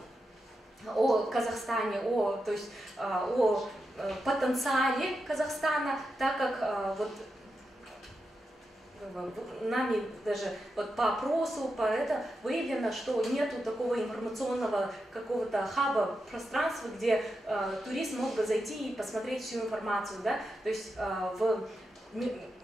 о Казахстане, о, то есть, а, о э, потенциале Казахстана, так как а, вот в- нами даже вот по опросу, по это выявлено, что нету такого информационного какого-то хаба, пространства, где э, турист мог бы зайти и посмотреть всю информацию, да, то есть э, в,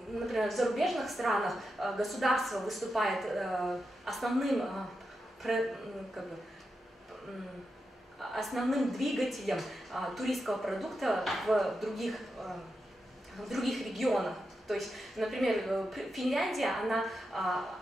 например, в зарубежных странах э, государство выступает э, основным, э, про- как бы, основным двигателем а, туристского продукта в других, а, в других регионах. То есть, например, э, Фи- Финляндия, она а,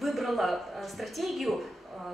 выбрала а, стратегию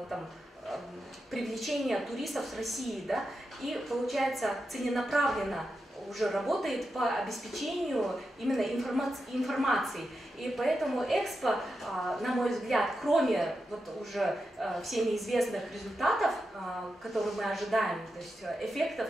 там, а, привлечения туристов с России, да, и получается целенаправленно уже работает по обеспечению именно информации. И поэтому Экспо, а, на мой взгляд, кроме вот уже а, всеми известных результатов, а, которые мы ожидаем, то есть э, эффектов,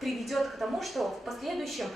приведет к тому, что в последующем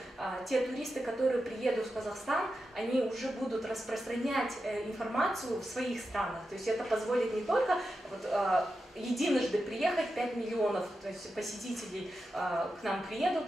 те туристы, которые приедут в Казахстан, они уже будут распространять э, информацию в своих странах. То есть это позволит не только вот, единожды приехать 5 миллионов то есть посетителей к нам приедут,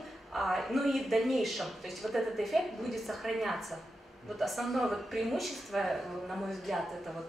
ну и в дальнейшем. То есть вот этот эффект будет сохраняться. Вот основное вот преимущество, э, на мой взгляд, это вот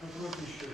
Вопрос еще.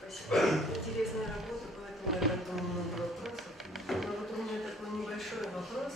Спасибо. Интересная работа, поэтому я так думаю много вопросов. Но вот у меня такой небольшой вопрос.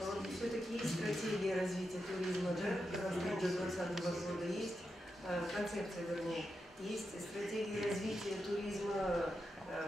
А Вот все-таки есть стратегия развития туризма, да, до 2020 года есть, а, концепция, вернее, есть стратегия развития туризма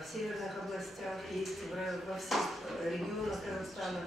в северных областях, есть во всех э, регионах Казахстана.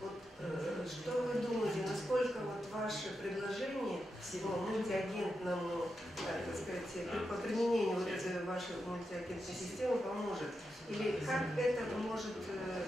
Вот, э, что вы думаете, насколько вот ваши предложения всего мультиагентному, э, так сказать, по применению вот вашей мультиагентной системы поможет? Или как это может э,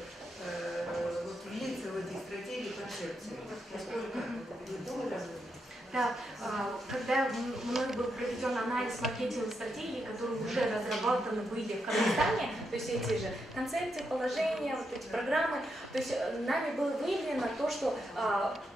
э, вот, влиться в эти стратегии концепции? Насколько вы этом? Да, а, когда м- мной был проведен анализ маркетинговой стратегии, которые уже разработаны были в Казахстане, то есть эти же концепции, положения, вот эти программы, то есть э, нами было выявлено то, что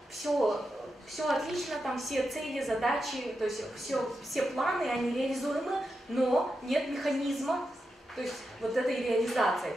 все, все отлично, там все цели, задачи, то есть все, все планы, они реализуемы, но нет механизма, то есть вот этой реализации.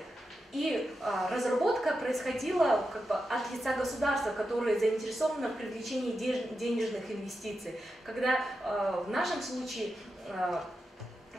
И а, разработка происходила как бы от лица государства, которое заинтересовано в привлечении денежных инвестиций. Когда а, в нашем случае а,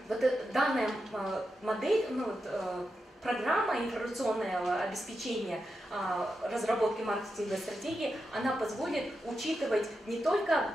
вот э- данная а, модель, ну, вот, а, программа информационного обеспечения а, разработки маркетинговой стратегии, она позволит учитывать не только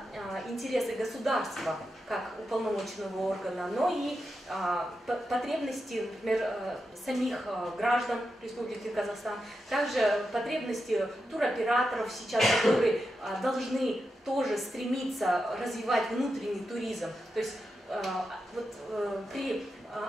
интересы государства как уполномоченного органа, но и а, потребности, например, э, самих э, граждан Республики Казахстан, также потребности туроператоров сейчас, которые а, должны тоже стремиться развивать внутренний туризм. То есть э, вот при э,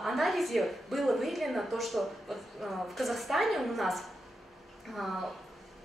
анализе было выявлено то, что вот, в Казахстане у нас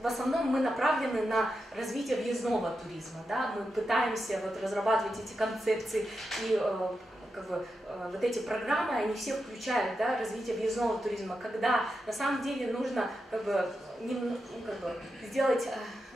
в основном мы направлены на развитие въездного туризма, да, мы пытаемся вот разрабатывать эти концепции и э, как бы, э, вот эти программы, они все включают да, развитие въездного туризма, когда на самом деле нужно как бы, нем- ну, как бы, сделать,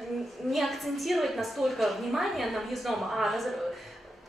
э, не акцентировать настолько внимание на въездном, а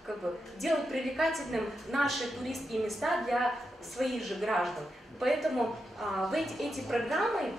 как бы, делать привлекательным наши туристские места для своих же граждан. Поэтому а, эти, эти программы,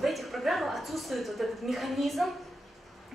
в этих программах отсутствует вот этот механизм,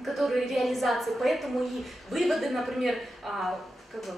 который реализации, поэтому и выводы, например, а, как бы,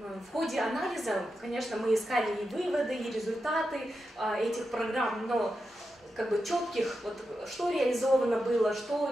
м, в ходе анализа, конечно, мы искали и выводы, и результаты а, этих программ, но как бы четких, вот, что реализовано было, что,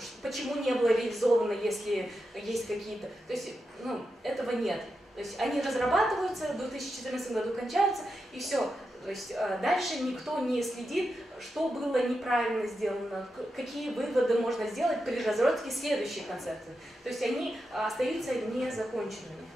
ш- почему не было реализовано, если есть какие-то, то есть, ну, этого нет. То есть они разрабатываются, в 2014 году кончаются, и все. То есть э, дальше никто не следит, что было неправильно сделано, какие выводы можно сделать при разработке следующей концепции. То есть они э, остаются незаконченными.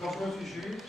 Вопросы еще есть?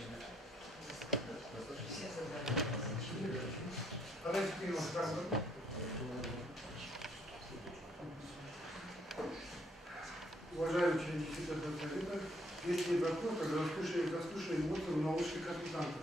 Секретного совета, Если нет вопросов, тогда заслушаем, заслушаем отзывы научных консультантов.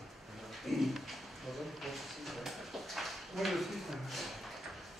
Наверное.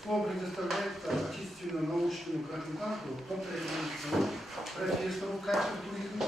Слово предоставляется отечественно-научному консультанту, доктора экономического, профессору качества туризма,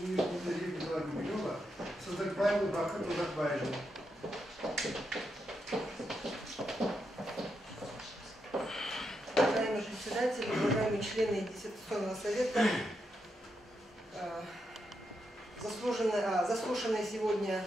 университета Николая Гумилева, Сазакбаеву Бакыру Сазакбаеву. Уважаемый председатель, уважаемые члены диссертационного совета, э, заслуженная, а, заслушанная сегодня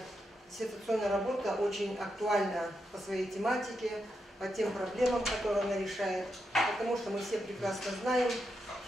диссертационная работа очень актуальна по своей тематике, по тем проблемам, которые она решает, потому что мы все прекрасно знаем,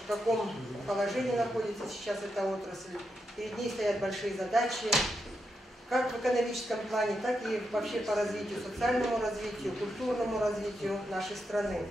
в каком положении находится сейчас эта отрасль. Перед ней стоят большие задачи, как в экономическом плане, так и вообще по развитию, социальному развитию, культурному развитию нашей страны.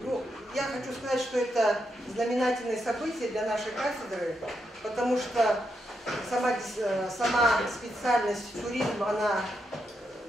Ну, я хочу сказать, что это знаменательное событие для нашей кафедры, потому что сама, э, сама специальность туризм, она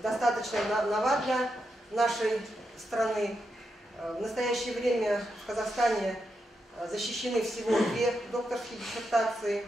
достаточно нова для нашей страны. Э, В настоящее время в Казахстане э, защищены всего две докторские диссертации.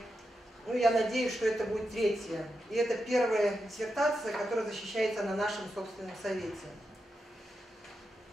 Ну, я надеюсь, что это будет третья. И это первая диссертация, которая защищается на нашем собственном совете.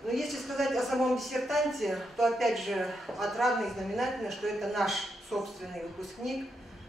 Но если сказать о самом диссертанте, то опять же отрадно и знаменательно, что это наш собственный выпускник.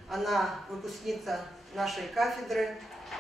Она выпускница нашей кафедры.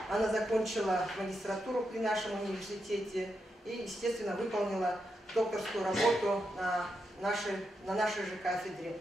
Она закончила магистратуру при нашем университете и, естественно, выполнила докторскую работу на нашей, на нашей же кафедре.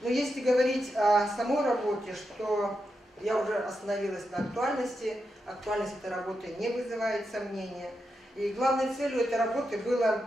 Но если говорить о самой работе, что я уже остановилась на актуальности, актуальность этой работы не вызывает сомнения. И главной целью этой работы было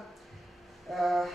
э,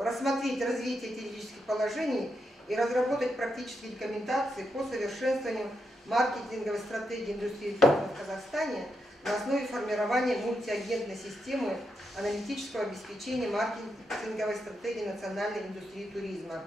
рассмотреть развитие теоретических положений и разработать практические рекомендации по совершенствованию маркетинговой стратегии индустрии туризма в Казахстане на основе формирования мультиагентной системы аналитического обеспечения маркетинговой стратегии национальной индустрии туризма.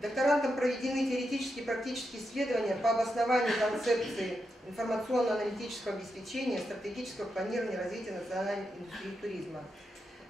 Докторантам проведены теоретические и практические исследования по обоснованию концепции информационно-аналитического обеспечения, стратегического планирования развития национальной индустрии туризма.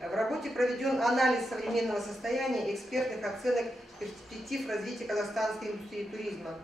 В работе проведен анализ современного состояния экспертных оценок перспектив развития казахстанской индустрии туризма.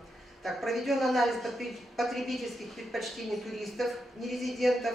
Так, проведен анализ потреб- потребительских предпочтений туристов, нерезидентов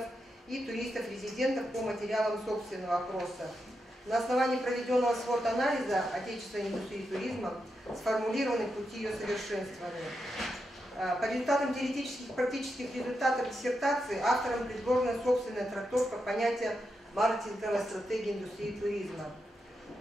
и туристов-резидентов по материалам собственного опроса. На основании проведенного свод-анализа отечественной индустрии туризма сформулированы пути ее совершенствования. А, По результатам теоретических и практических результатов диссертации авторам предложена собственная трактовка понятия маркетинговой стратегии индустрии туризма.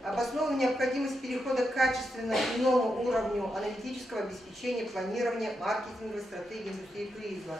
Обоснована необходимость перехода к качественно иному уровню аналитического обеспечения планирования маркетинговой стратегии индустрии туризма.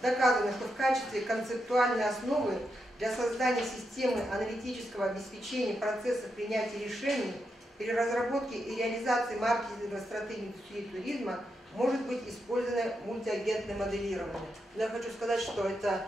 Доказано, что в качестве концептуальной основы для создания системы аналитического обеспечения процесса принятия решений при разработке и реализации маркетинговой стратегии индустрии туризма может быть использовано мультиагентное моделирование. Я хочу сказать, что это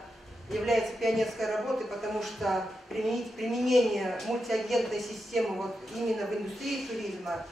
является пионерской работой, потому что применить применение мультиагентной системы вот именно в индустрии туризма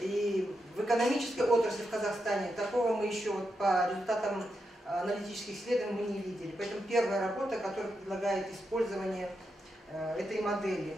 и в экономической отрасли в Казахстане, такого мы еще вот по результатам а, аналитических исследований мы не видели. Поэтому первая работа, которая предлагает использование э, этой модели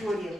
теории.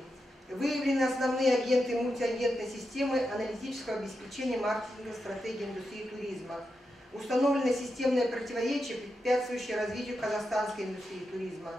Выявлены основные агенты мультиагентной системы аналитического обеспечения маркетинговой стратегии индустрии туризма. Установлены системные противоречия, препятствующие развитию казахстанской индустрии туризма.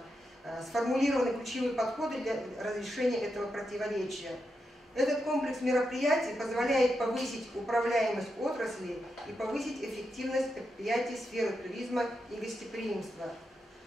Э, Сформулированы ключевые подходы для разрешения этого противоречия. Этот комплекс мероприятий позволяет повысить управляемость отрасли и повысить эффективность предприятий сферы туризма и гостеприимства.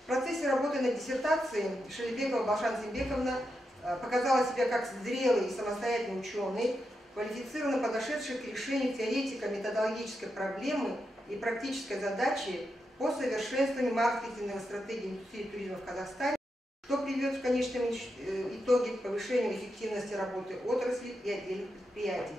В процессе работы над диссертацией Шелебекова Балшан Зимбековна э, показала себя как зрелый и самостоятельный ученый, квалифицированно подошедший к решению теоретико-методологической проблемы и практической задачи по совершенствованию маркетинговой стратегии индустрии туризма в Казахстане, что приведет в конечном ич- э, итоге к повышению эффективности работы отрасли и отдельных предприятий.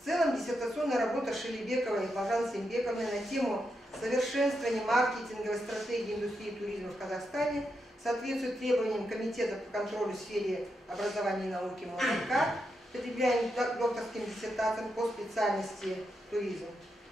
В целом диссертационная работа Шелебековой и Лажан Сембековны на тему совершенствования маркетинговой стратегии индустрии туризма в Казахстане соответствует требованиям Комитета по контролю в сфере образования и науки МОНК, док- докторским диссертациям по специальности туризм.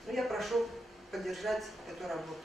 Ну, я прошу поддержать эту работу.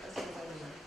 Спасибо за внимание.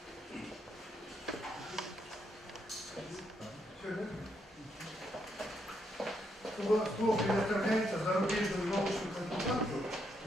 Слово, предоставляется зарубежному научному консультанту,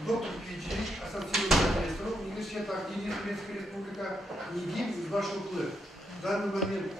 доктору PhD, ассоциированного профессору университета НИДИ Турецкая Республика, НИДИМ из вашего клы. В данный момент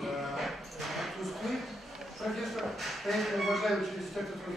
э, отсутствует профессор, поэтому уважаемый член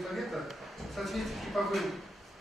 совета, в соответствии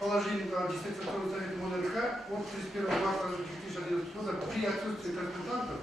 положением диссертационного совета МОНРК от 31 марта 2011 года при отсутствии консультантов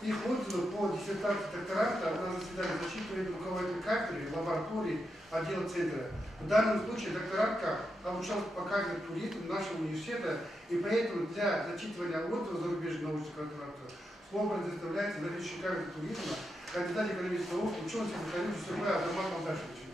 их отзывы по диссертации докторанта на заседании зачитывает руководитель кафедры, лаборатории, отдела центра. В данном случае докторантка обучалась по кафедре туризма нашего университета, и поэтому для зачитывания отзыва зарубежного научного контракта слово предоставляется заведующий кафедрой туризма, кандидат экономических наук, ученый секретарь ЖСБ Адамат Алдашевич.